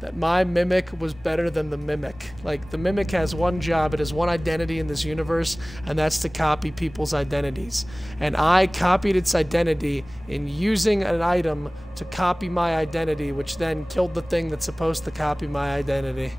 That my Mimic was better than the Mimic. Like, the Mimic has one job, it has one identity in this universe, and that's to copy people's identities. And I copied its identity in using an item to copy my identity, which then killed the thing that's supposed to copy my identity.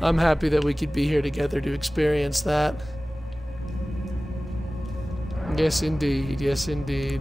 I'm happy that we could be here together to experience that. Yes, indeed. Yes, indeed.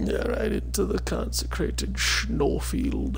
Yeah, right into the consecrated snowfield.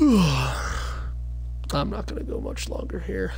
I'm not going to go much longer here.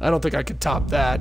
I don't think I could top that,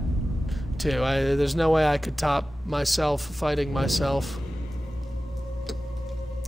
too. I, there's no way I could top myself fighting myself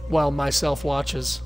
while myself watches.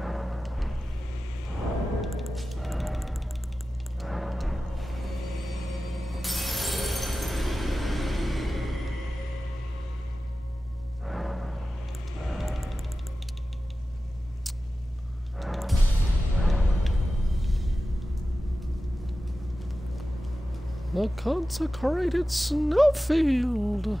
The consecrated snowfield.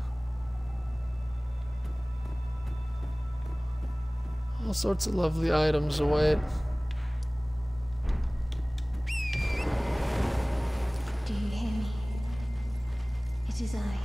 All sorts of lovely items await. Do you hear me? It is I,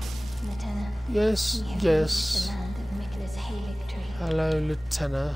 Latenna. Yes, yes. the land of Michaela's hay victory, Hello, Latenna.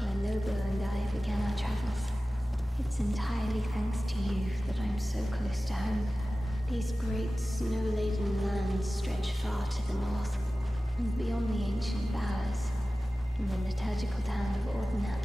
Snow-laden lands stretch far to the north, and beyond the ancient bowers, in the liturgical town of Ordina,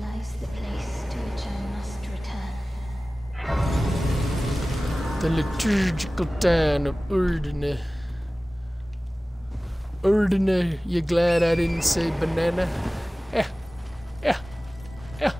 lies the place to which I must return. The liturgical town of Ordina. Ordina, you glad I didn't say banana? Yeah, yeah, yeah.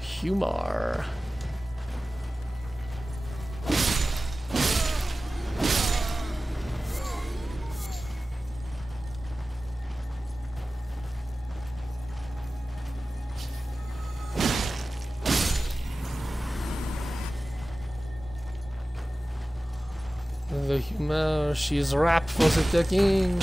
Humor. The humor. she's rap for the king.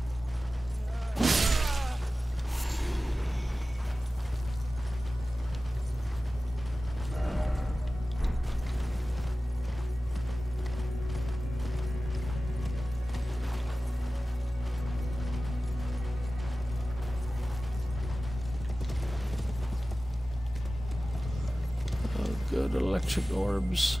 Orbs.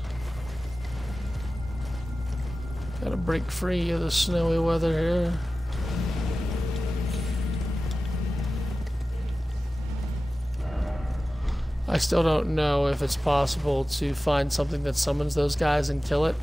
Gotta break free of the snowy weather here. I still don't know if it's possible to find something that summons those guys and kill it.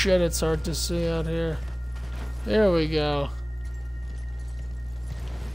Shit, it's hard to see out here. There we go.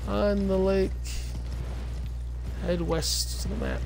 On the lake. Head west to the map.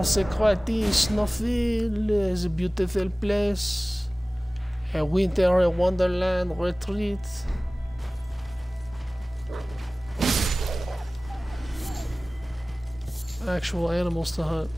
Consecrated Snowfield is a beautiful place. A winter wonderland retreat. Actual animals to hunt.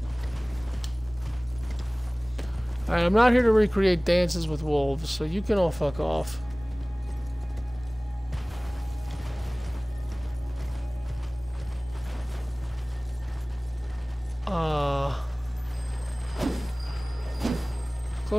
Alright, I'm not here to recreate dances with wolves, so you can all fuck off.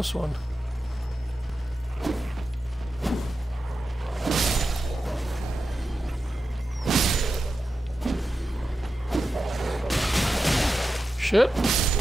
Close one. Shit.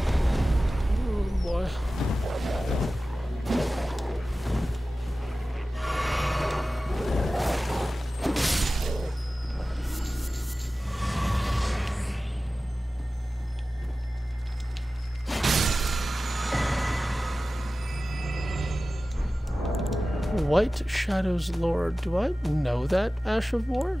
White Shadow's Lure. Do I know that Ash of War?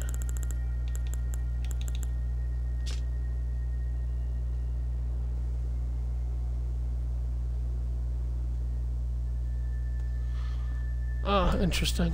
Ah, interesting.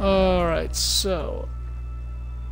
Alright, so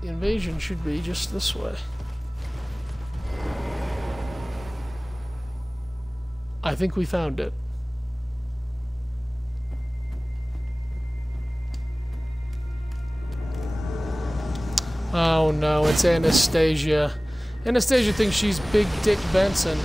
the invasion should be just this way. I think we found it. Oh no, it's Anastasia. Anastasia thinks she's Big Dick Benson.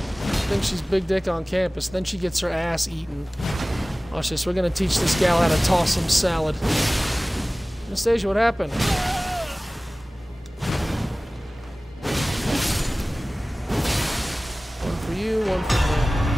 Thinks she's Big Dick on campus. Then she gets her ass eaten. Watch this. We're gonna teach this gal how to toss some salad. Anastasia, what happened? One for you, one for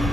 me.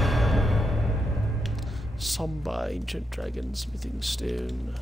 Somber, ancient dragon, smithing stone.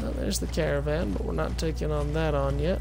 Well, there's the caravan, but we're not taking on that on yet.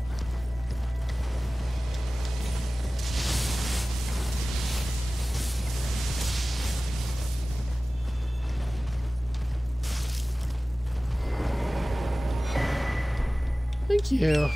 Thank you.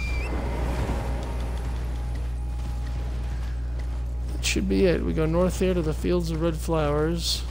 That should be it. We go north here to the fields of red flowers.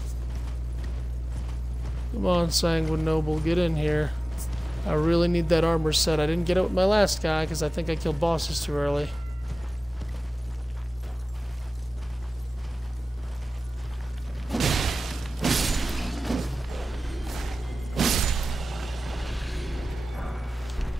Come on, Sanguine Noble, get in here. I really need that armor set. I didn't get it with my last guy because I think I killed bosses too early.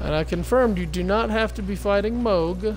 And I confirmed you do not have to be fighting Mohg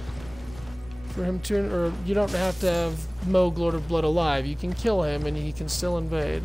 for him to, or you don't have to have Mohg Lord of Blood alive. You can kill him and he can still invade.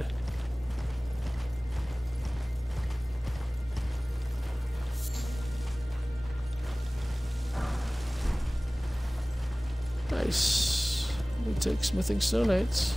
Take smithing stonates.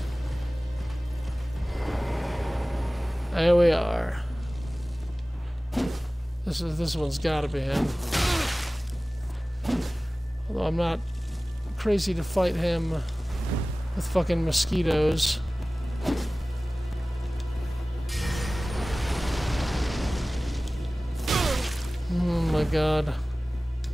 There we are. This is this one's gotta be him. Although I'm not crazy to fight him with fucking mosquitoes. Oh my god.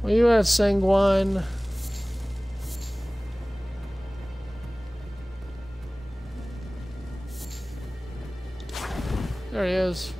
Where you at, Sanguine? There he is.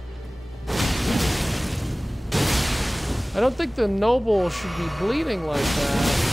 I don't think the noble should be bleeding like that.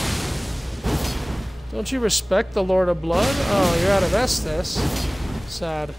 Don't you respect the Lord of Blood? Oh, you're out of Estus. Sad.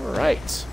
Alright.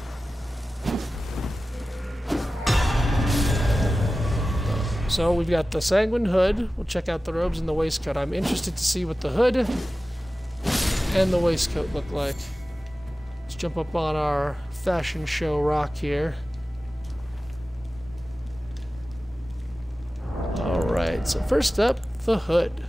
So we've got the Sanguine Hood. We'll check out the robes and the waistcoat. I'm interested to see what the hood and the waistcoat look like. Let's jump up on our fashion show rock here. Alright, so first up, the hood.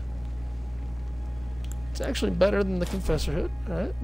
It's actually better than the Confessor hood, alright?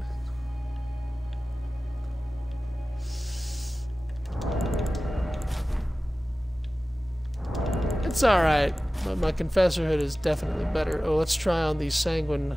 It's alright, but my Confessor hood is definitely better. Oh, let's try on these Sanguine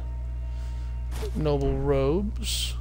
Noble robes.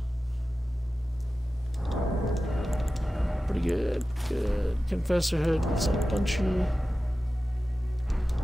Pretty good, good. Confessor hood with some punchy.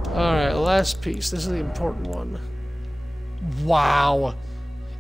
Alright, last piece. This is the important one. Wow.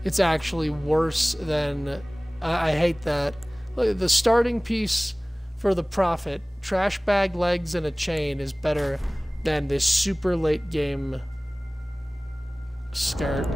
It's actually worse than... I, I hate that. Look, the starting piece for the Prophet, trash bag, legs, and a chain is better than this super late game skirt.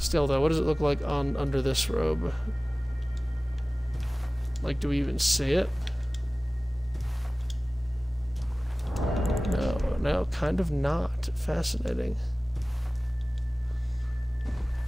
Still though, what does it look like on under this robe? Like, do we even see it? No, no, kind of not. Fascinating.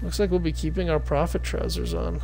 Looks like we'll be keeping our prophet trousers on.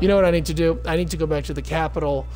You know what I need to do? I need to go back to the capital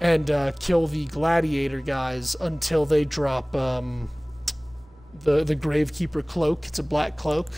and uh, kill the gladiator guys until they drop um, the the gravekeeper cloak. It's a black cloak.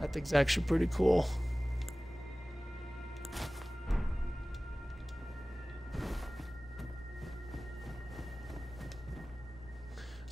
That thing's actually pretty cool.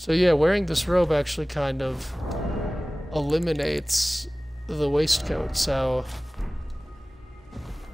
So yeah, wearing this robe actually kind of eliminates the waistcoat. So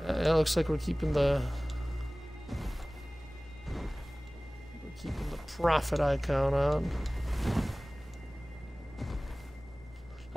uh, it looks like we're keeping the we're keeping the prophet icon on.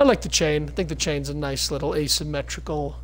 I like the chain. I think the chain's a nice little asymmetrical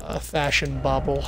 uh, fashion bauble.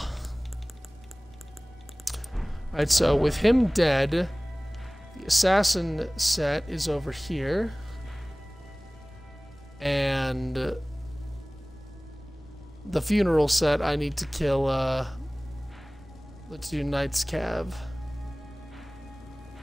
Alright, so with him dead, the assassin set is over here. And the funeral set, I need to kill, uh, let's do Night's Cav.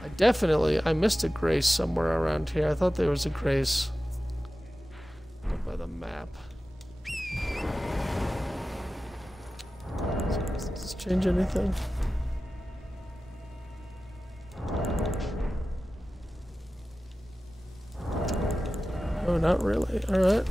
I definitely, I missed a grace somewhere around here. I thought there was a grace by the map. Does this change anything? Oh, not really. Alright.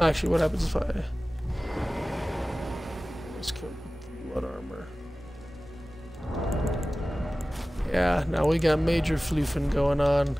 Actually, what happens if I... Let's kill blood armor. Yeah, now we got major floofing going on.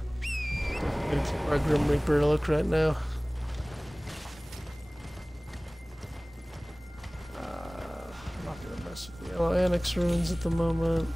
Our Grim Reaper look right now. Uh, I'm not gonna mess with the Yelough Anix ruins at the moment.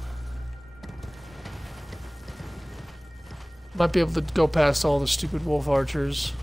Might be able to go past all the stupid wolf archers.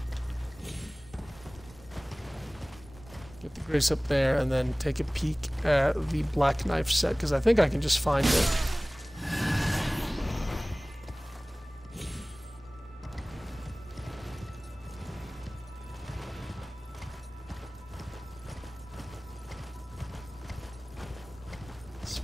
Get the grace up there and then take a peek at the black knife set because I think I can just find it.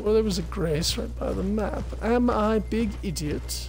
Swore there was a grace right by the map. Am I big idiot?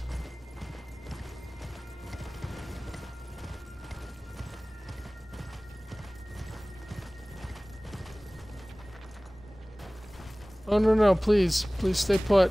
Oh no no please please stay put.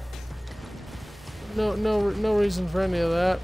No no no reason for any of that.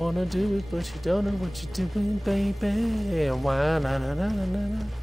Wanna do it but you don't know what you're doing, baby. Why na na na na na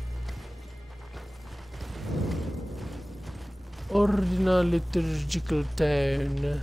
na. Ordina liturgical town.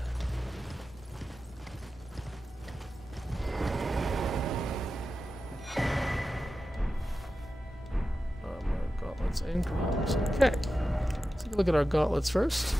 Oh Armor, gauntlets. Okay. Let's take a look at our gauntlets first.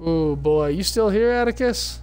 Oh boy, you still here, Atticus?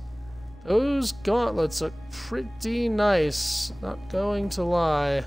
Those gauntlets look pretty nice. Not going to lie.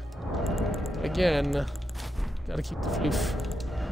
Again, gotta keep the floof.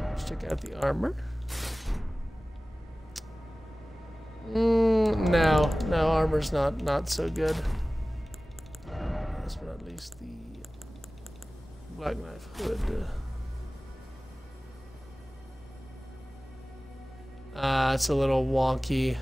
Let's check out the armor. Mm, no, no, armor's not not so good. Last but not least, the black knife hood. Ah, uh, it's a little wonky.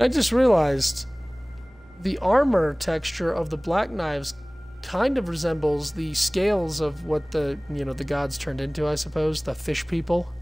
I just realized the armor texture of the black knives kind of resembles the scales of what the, you know, the gods turned into, I suppose, the fish people.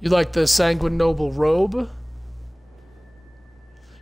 You like the sanguine noble robe?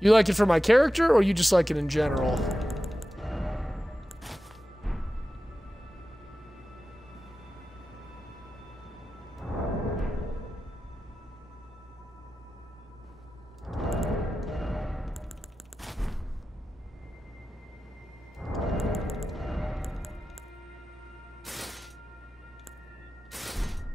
You like it for my character, or you just like it in general?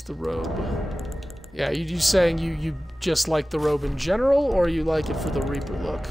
The robe. Yeah, you, you saying you, you just like the robe in general, or you like it for the Reaper look?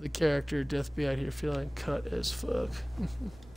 The character, Death Be out here feeling cut as fuck.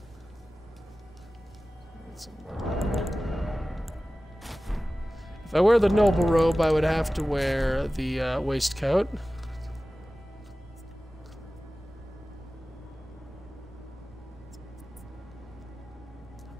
If I wear the noble robe, I would have to wear the uh, waistcoat.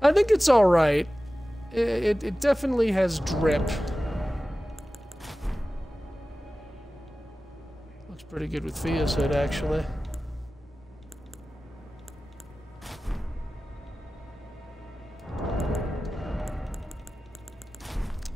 I think it's alright. It, it, it, definitely has drip. Looks pretty good with Fia's hood, actually.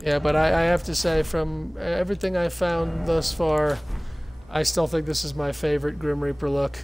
Yeah, but I, I have to say, from everything I found thus far, I still think this is my favorite Grim Reaper look.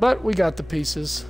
But we got the pieces.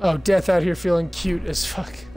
Oh, Death out here feeling cute as fuck.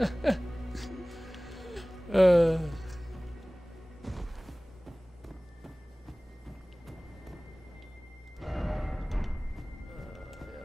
uh...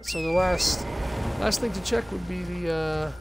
So the last last thing to check would be the uh,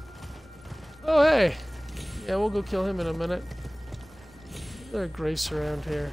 Oh, hey. Yeah, we'll go kill him in a minute. There's a grace around here.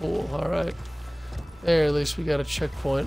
Cool, alright. There, at least we got a checkpoint.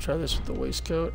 Try this with the waistcoat.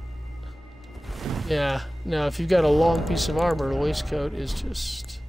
Yeah, now if you've got a long piece of armor, the waistcoat is just,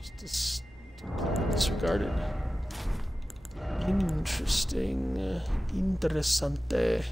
just dis disregarded. Interesting. Interessante.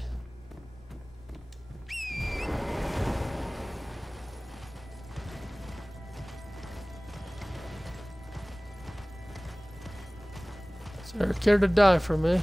Sir, care to die for me?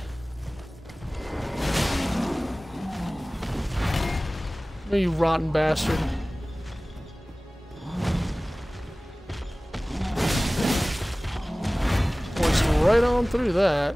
You rotten bastard. Poised right on through that.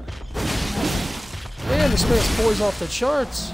And this man's poised off the charts.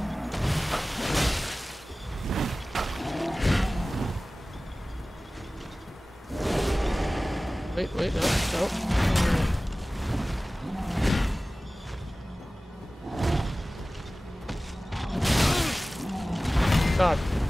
Wait, wait, no, no.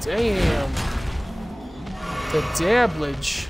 Damn. The dablage.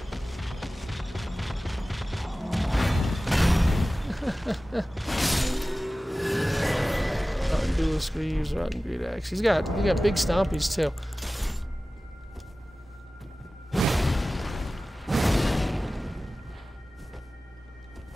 dual screws, rotten great axe. He's got he got big stompies too.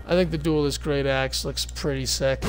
I think the duelist great axe looks pretty sick.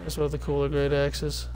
That's one of the cooler great axes.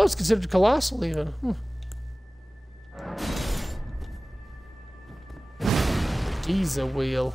Oh, it's considered colossal even. Hmm. Giza wheel.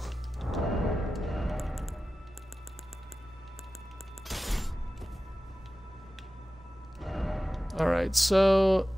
Alright, so...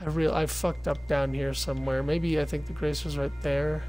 I real I fucked up down here somewhere. Maybe I think the grace was right there.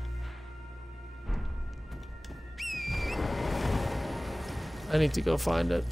I need to go find it.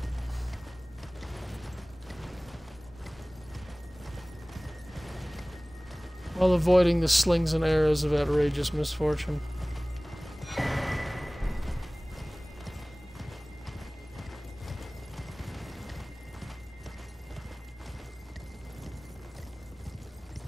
While avoiding the slings and arrows of outrageous misfortune.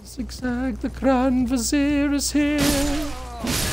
Zigzag, the Grand Vizier is here.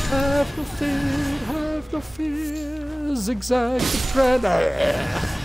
Have no fear, have no fear. Zigzag, the Grand. Ah!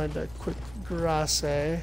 Find a quick grasse. Eh?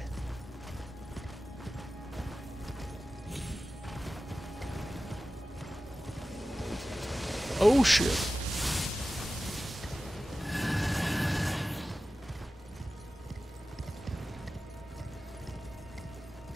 Oh shit.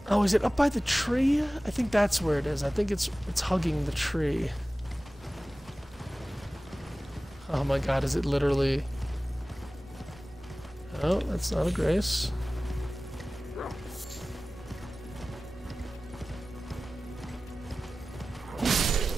Oh, is it up by the tree? I think that's where it is. I think it's it's hugging the tree. Oh my god, is it literally... Oh, that's not a grace.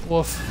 Woof.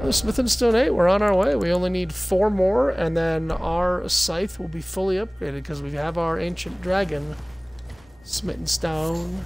Oh, Smithing Stone 8, we're on our way. We only need four more, and then our scythe will be fully upgraded because we have our ancient dragon, Smithing Stone.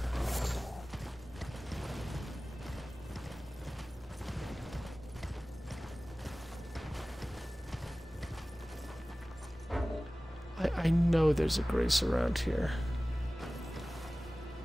There's a grace around here.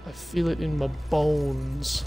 I feel it in my bones.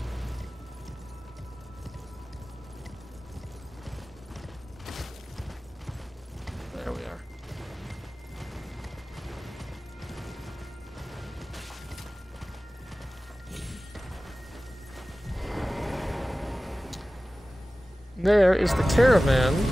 There we are. There is the caravan.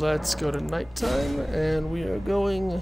Let's go to nighttime and we are going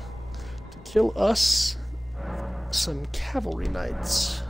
to kill us some cavalry knights.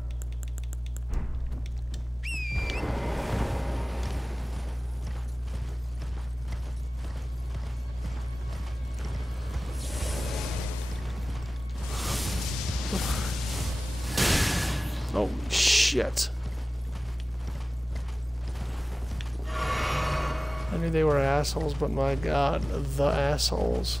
Assholes, but my god, the assholes.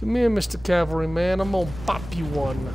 Come here, Mr. Cavalryman. I'm gonna pop you one.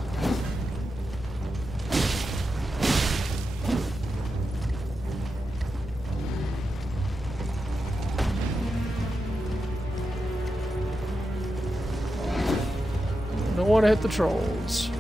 Don't want to hit the trolls.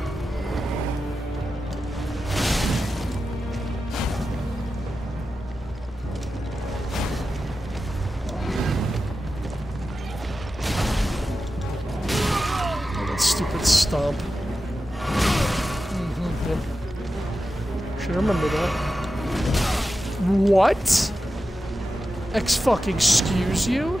Fucking excuse you?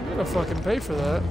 I'm gonna fucking pay for that.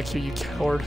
Back here, you coward.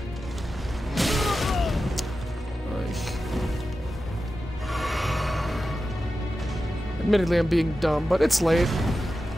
Admittedly, I'm being dumb, but it's late.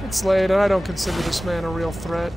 It's late, and I don't consider this man a real threat.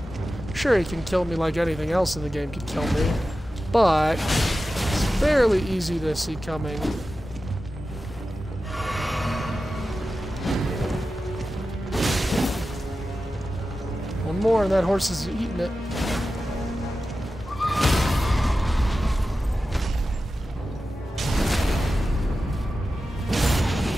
Sure, he can kill me like anything else in the game could kill me, but it's fairly easy to see coming. One more, and that horse is eating it.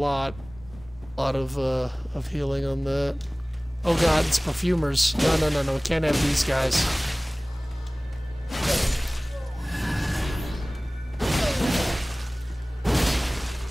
Lot, lot of uh, of healing on that. Oh god, it's perfumers. No, no, no, no. We can't have these guys.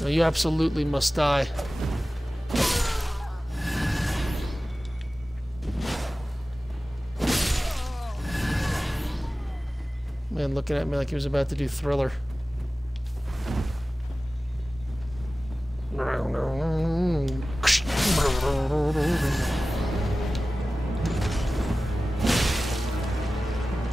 No, you absolutely must die. Man looking at me like he was about to do Thriller.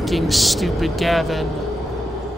Fucking stupid, Gavin.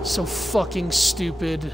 So fucking stupid.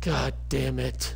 God damn it.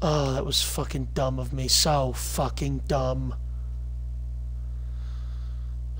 Oh, that was fucking dumb of me. So fucking dumb.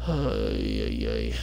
Ay, ay, ay.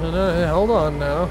No, no, hold on now.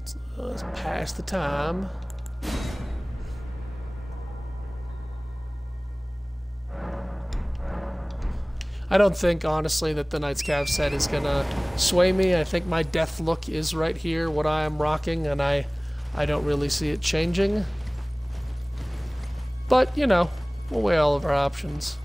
Let's, let's uh, pass the time. I don't think, honestly, that the Night's Cav set is gonna sway me. I think my death look is right here, what I am rocking, and I, I don't really see it changing. But, you know, we'll weigh all of our options.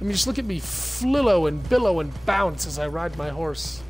I mean, just look at me flillow and billow and bounce as I ride my horse.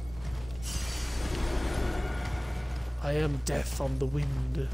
I am death on the wind.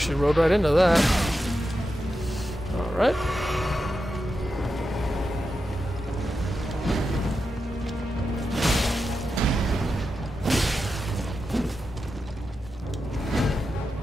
Actually rode right into that. Alright.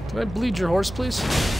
Can I bleed your horse, please?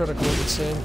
Critical, it would seem.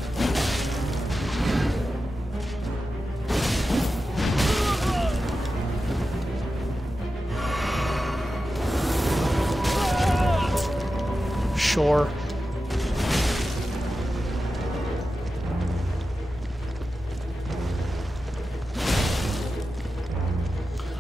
Sure.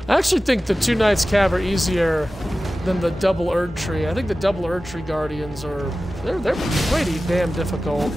I actually think the two Night's Cav are easier than the double Erd Tree. I think the double Erd Tree Guardians are they're they're pretty damn difficult.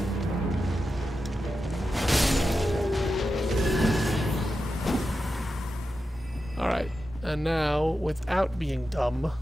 Alright. And now, without being dumb,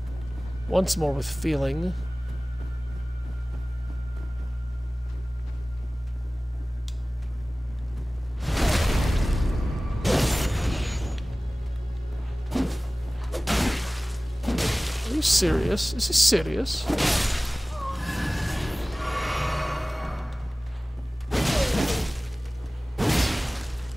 once more with feeling. Serious? Is he serious?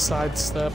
Sidestep.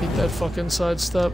Hate that fucking sidestep.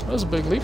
That was a big leap.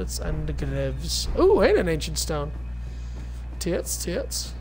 Gauntlets, and greaves. Ooh, and an ancient stone. Tits, tits.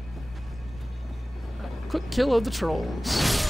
Quick kill of the trolls.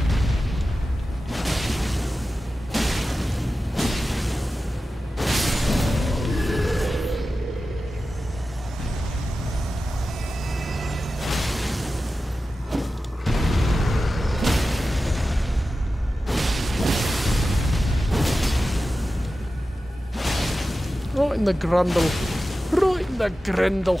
The grundle. Right in the grindle.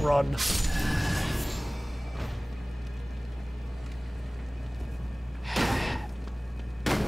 Run.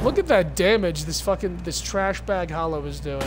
Look at that damage this fucking this trash bag hollow is doing.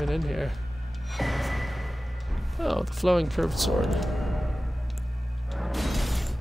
Even in here. Oh, the flowing curved sword.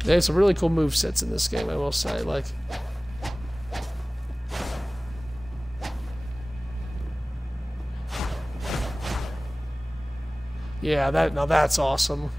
There's some really cool move sets in this game, I will say. Like, yeah, that now that's awesome.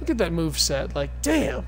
Look at that move set. Like, damn.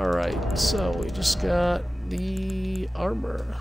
Alright, so we just got the armor.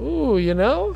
Ooh, you know?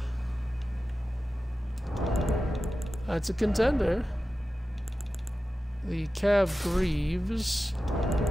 That's a contender. The Cav Greaves.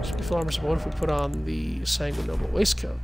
Should be armor, so if we put on the Sanguine Noble waistcoat?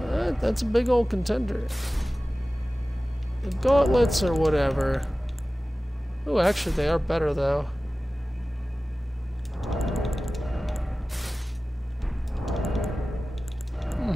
Alright, that's a big old contender. The gauntlets or whatever. Oh, actually, they are better though. Hmm.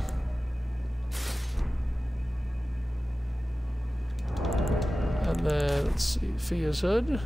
And then, let's see, Fia's hood.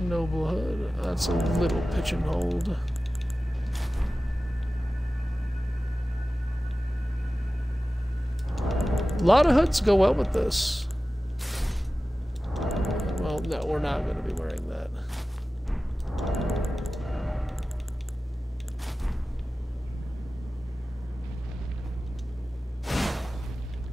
Noble hood. That's a little pigeonholed. A lot of hoods go well with this. Well, no, we're not going to be wearing that.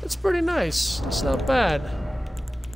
It's pretty nice. It's not bad.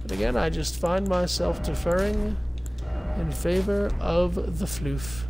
But again, I just find myself deferring in favor of the floof.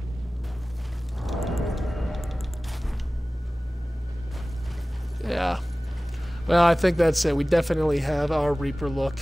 Well, I think that's it. We definitely have our Reaper look.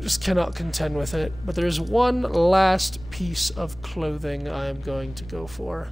Just cannot contend with it. But there's one last piece of clothing I am going to go for.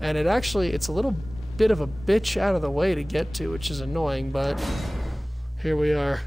And it actually, it's a little bit of a bitch out of the way to get to, which is annoying, but here we are.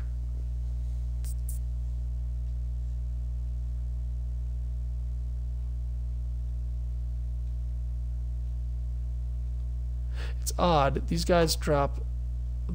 It's odd. These guys drop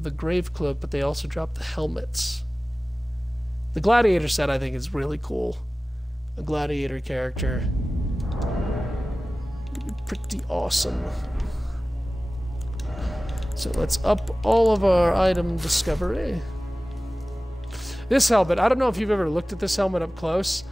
the grave cloak, but they also drop the helmets. The gladiator set I think is really cool. A gladiator character. Pretty awesome. So let's up all of our item discovery. This helmet, I don't know if you've ever looked at this helmet up close.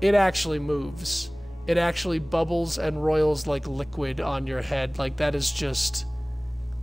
It actually moves. It actually bubbles and roils like liquid on your head. Like that is just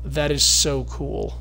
that is so cool.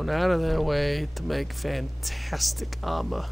Going out of their way to make fantastic armor.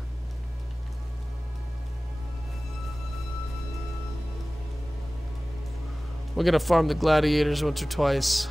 We're gonna farm the gladiators once or twice.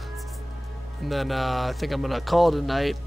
And then uh, I think I'm gonna call it a night.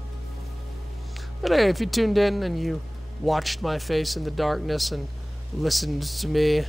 But hey, if you tuned in and you watched my face in the darkness and listened to me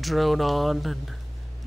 drone on and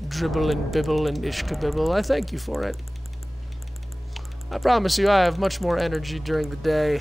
dribble and bibble and ishkabibble. I thank you for it. I promise you I have much more energy during the day.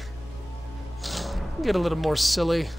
Get a little more silly.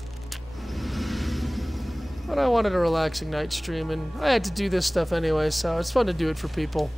But I wanted a relaxing night stream, and I had to do this stuff anyway, so it's fun to do it for people.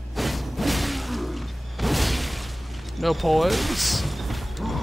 No pause.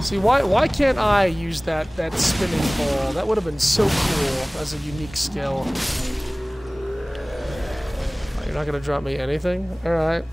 See, why why can't I use that, that spinning ball? That would have been so cool as a unique skill. Oh, you're not going to drop me anything? Alright.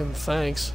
Again, thanks.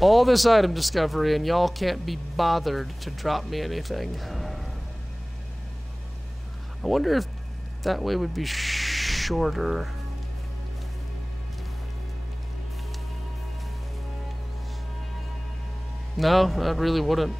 All this item discovery and y'all can't be bothered to drop me anything. I wonder if that way would be shorter. No, that really wouldn't.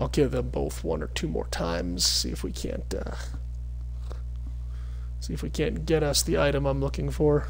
I'll give them both one or two more times, see if we can't, uh, see if we can't get us the item I'm looking for.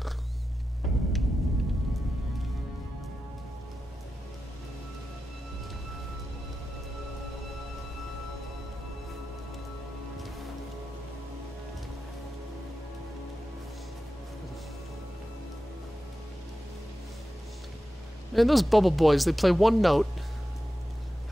And those bubble boys, they play one note.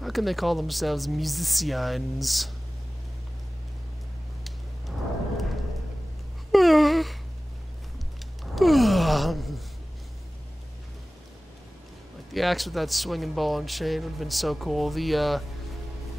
How can they call themselves musicians? like the axe with that swinging ball and chain would have been so cool. The uh,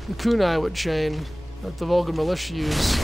the kunai with chain that the vulgar militia use.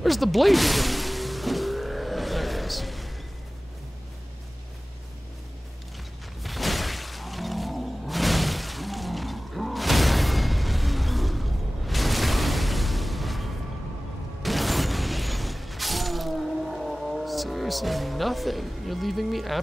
Where's the blade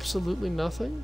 absolutely nothing?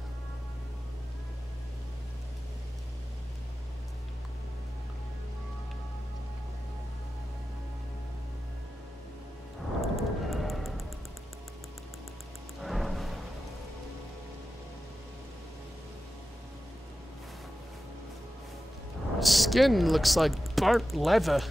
Skin looks like burnt leather.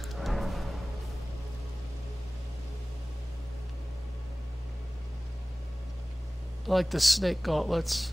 I like the snake gauntlets.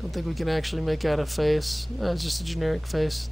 Don't think we can actually make out a face. Uh, it's just a generic face.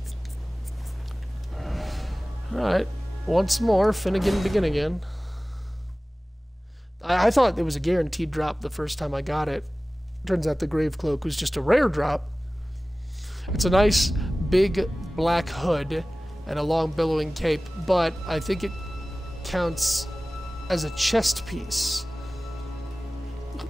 Alright. Once more, Finnegan begin again. I, I thought it was a guaranteed drop the first time I got it. Turns out the Grave Cloak was just a rare drop. It's a nice, big black hood and a long billowing cape, but I think it counts as a chest piece.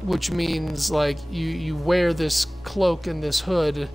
Which means, like, you, you wear this cloak and this hood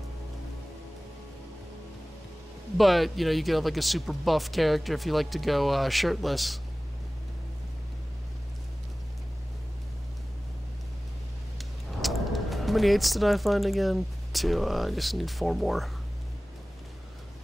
but, you know, you have like a super buff character if you like to go uh, shirtless. How many eights did I find again? Two. Uh, I just need four more.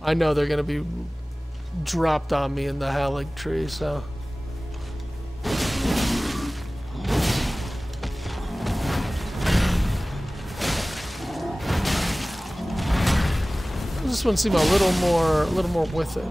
I know they're to be dropped on me in the Haligtree, so... one a little more, a little more with it.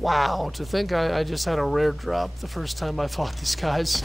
Wow, to think I, I just had a rare drop the first time I fought these guys.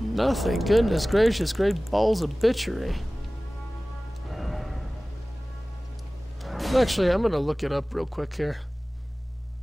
Nothing. Goodness gracious, great balls of bitchery. Actually, I'm going to look it up real quick here.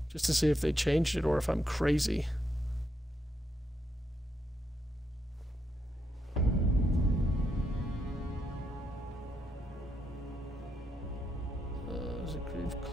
Just to see if they changed it or if I'm crazy.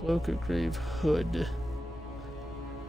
Cloak or Grave Hood.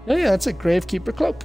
Oh yeah, that's a Gravekeeper cloak.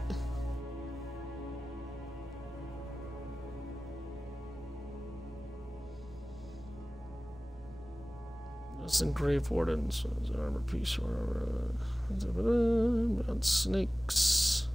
That's in Grave Wardens. Armor piece or uh, snakes.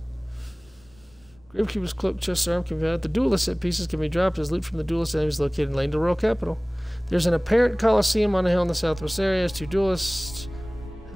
Gravekeeper's cloak, chest, arm can be found. The duelist set pieces can be dropped as loot from the duelist enemies located in Leyndell Royal Capital. There's an apparent coliseum on a hill in the southwest area. As two duelists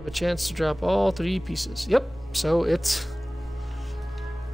a chance to drop all three pieces. Yep, so it's...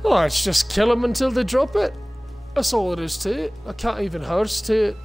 Oh, it's just kill them until they drop it. That's all it is to it. I can't even horse to it.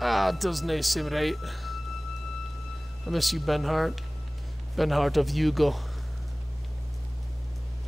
Ah, it doesn't seem right. I miss you, Benhart. Ben Hart of Jugo.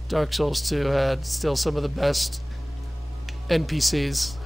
Dark Souls 2 had still some of the best NPCs.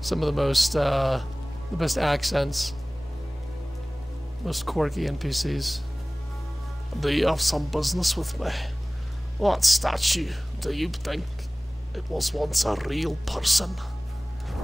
Some of the most, uh, the best accents. Most quirky NPCs. Do you have some business with me? That statue, do you think it was once a real person?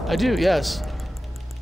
I do, yes.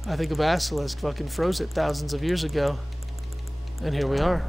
I think a basilisk fucking froze it thousands of years ago. And here we are.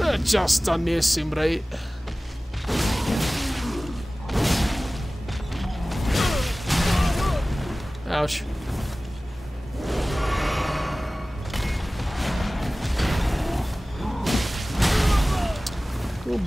It just doesn't seem right. Ouch.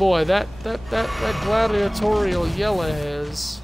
Boy, that that that that gladiatorial yellow has.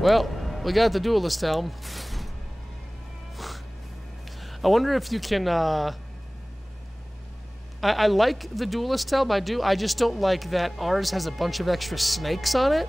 Well, we got the duelist helm. I wonder if you can. Uh, I, I like the duelist helm. I do. I just don't like that ours has a bunch of extra snakes on it.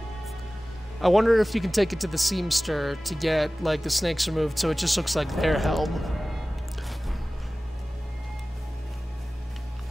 I wonder if you can take it to the seamster to get like the snakes removed so it just looks like their helm.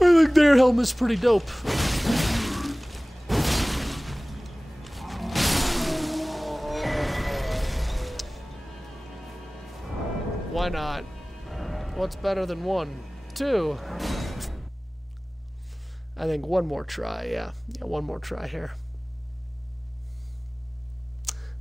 I think their helm is pretty dope. Why not? What's better than one? Two. I think one more try, yeah. Yeah, one more try here.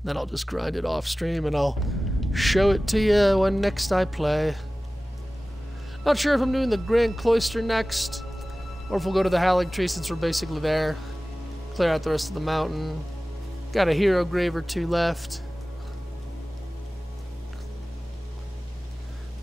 Then I'll just grind it off stream and I'll show it to you when next I play. Not sure if I'm doing the Grand Cloister next, or if we'll go to the Haligtree since we're basically there. Clear out the rest of the mountain. Got a hero grave or two left.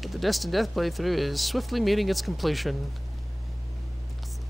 But the Destined Death playthrough is swiftly meeting its completion.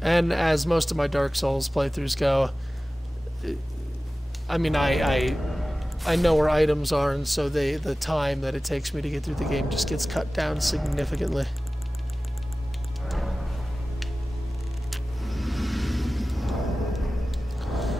And as most of my Dark Souls playthroughs go, I mean, I, I I know where items are, and so they the time that it takes me to get through the game just gets cut down significantly.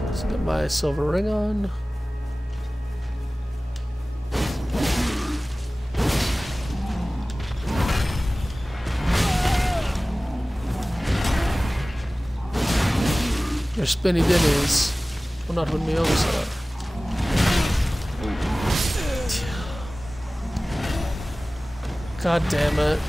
Let's get my silver ring on. Your spinny dinnies will not win me over, sir. God damn it.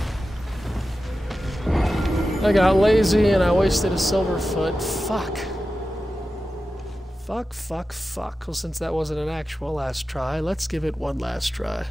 I got lazy and I wasted a silver foot. Fuck. Fuck, fuck, fuck. Well, since that wasn't an actual last try, let's give it one last try.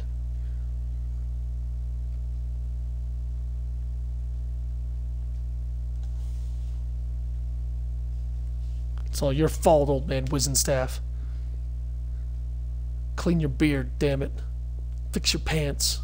It's all your fault, old man Wizenstaff. Clean your beard, damn it. Fix your pants.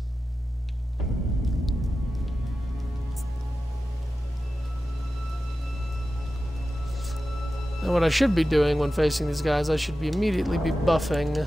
And what I should be doing when facing these guys, I should be immediately be buffing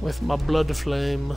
with my blood flame.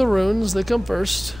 The runes? that come first.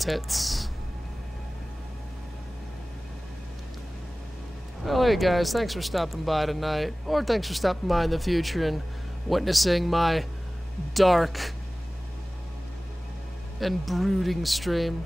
Tits. Well, hey guys, thanks for stopping by tonight. Or thanks for stopping by in the future and witnessing my dark and brooding stream.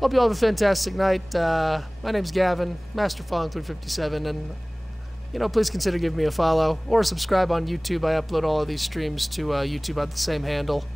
Hope you all have a fantastic night. Uh, my name's Gavin, Masterfong357, and you know, please consider giving me a follow or subscribe on YouTube. I upload all of these streams to uh, YouTube at the same handle.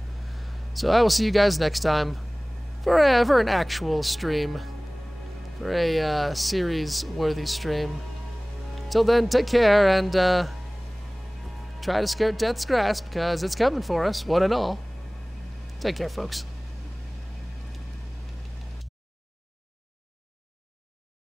So I will see you guys next time for a, for an actual stream, for a uh, series-worthy stream. Till then, take care and uh, try to skirt death's grasp because it's coming for us, one and all. Take care, folks.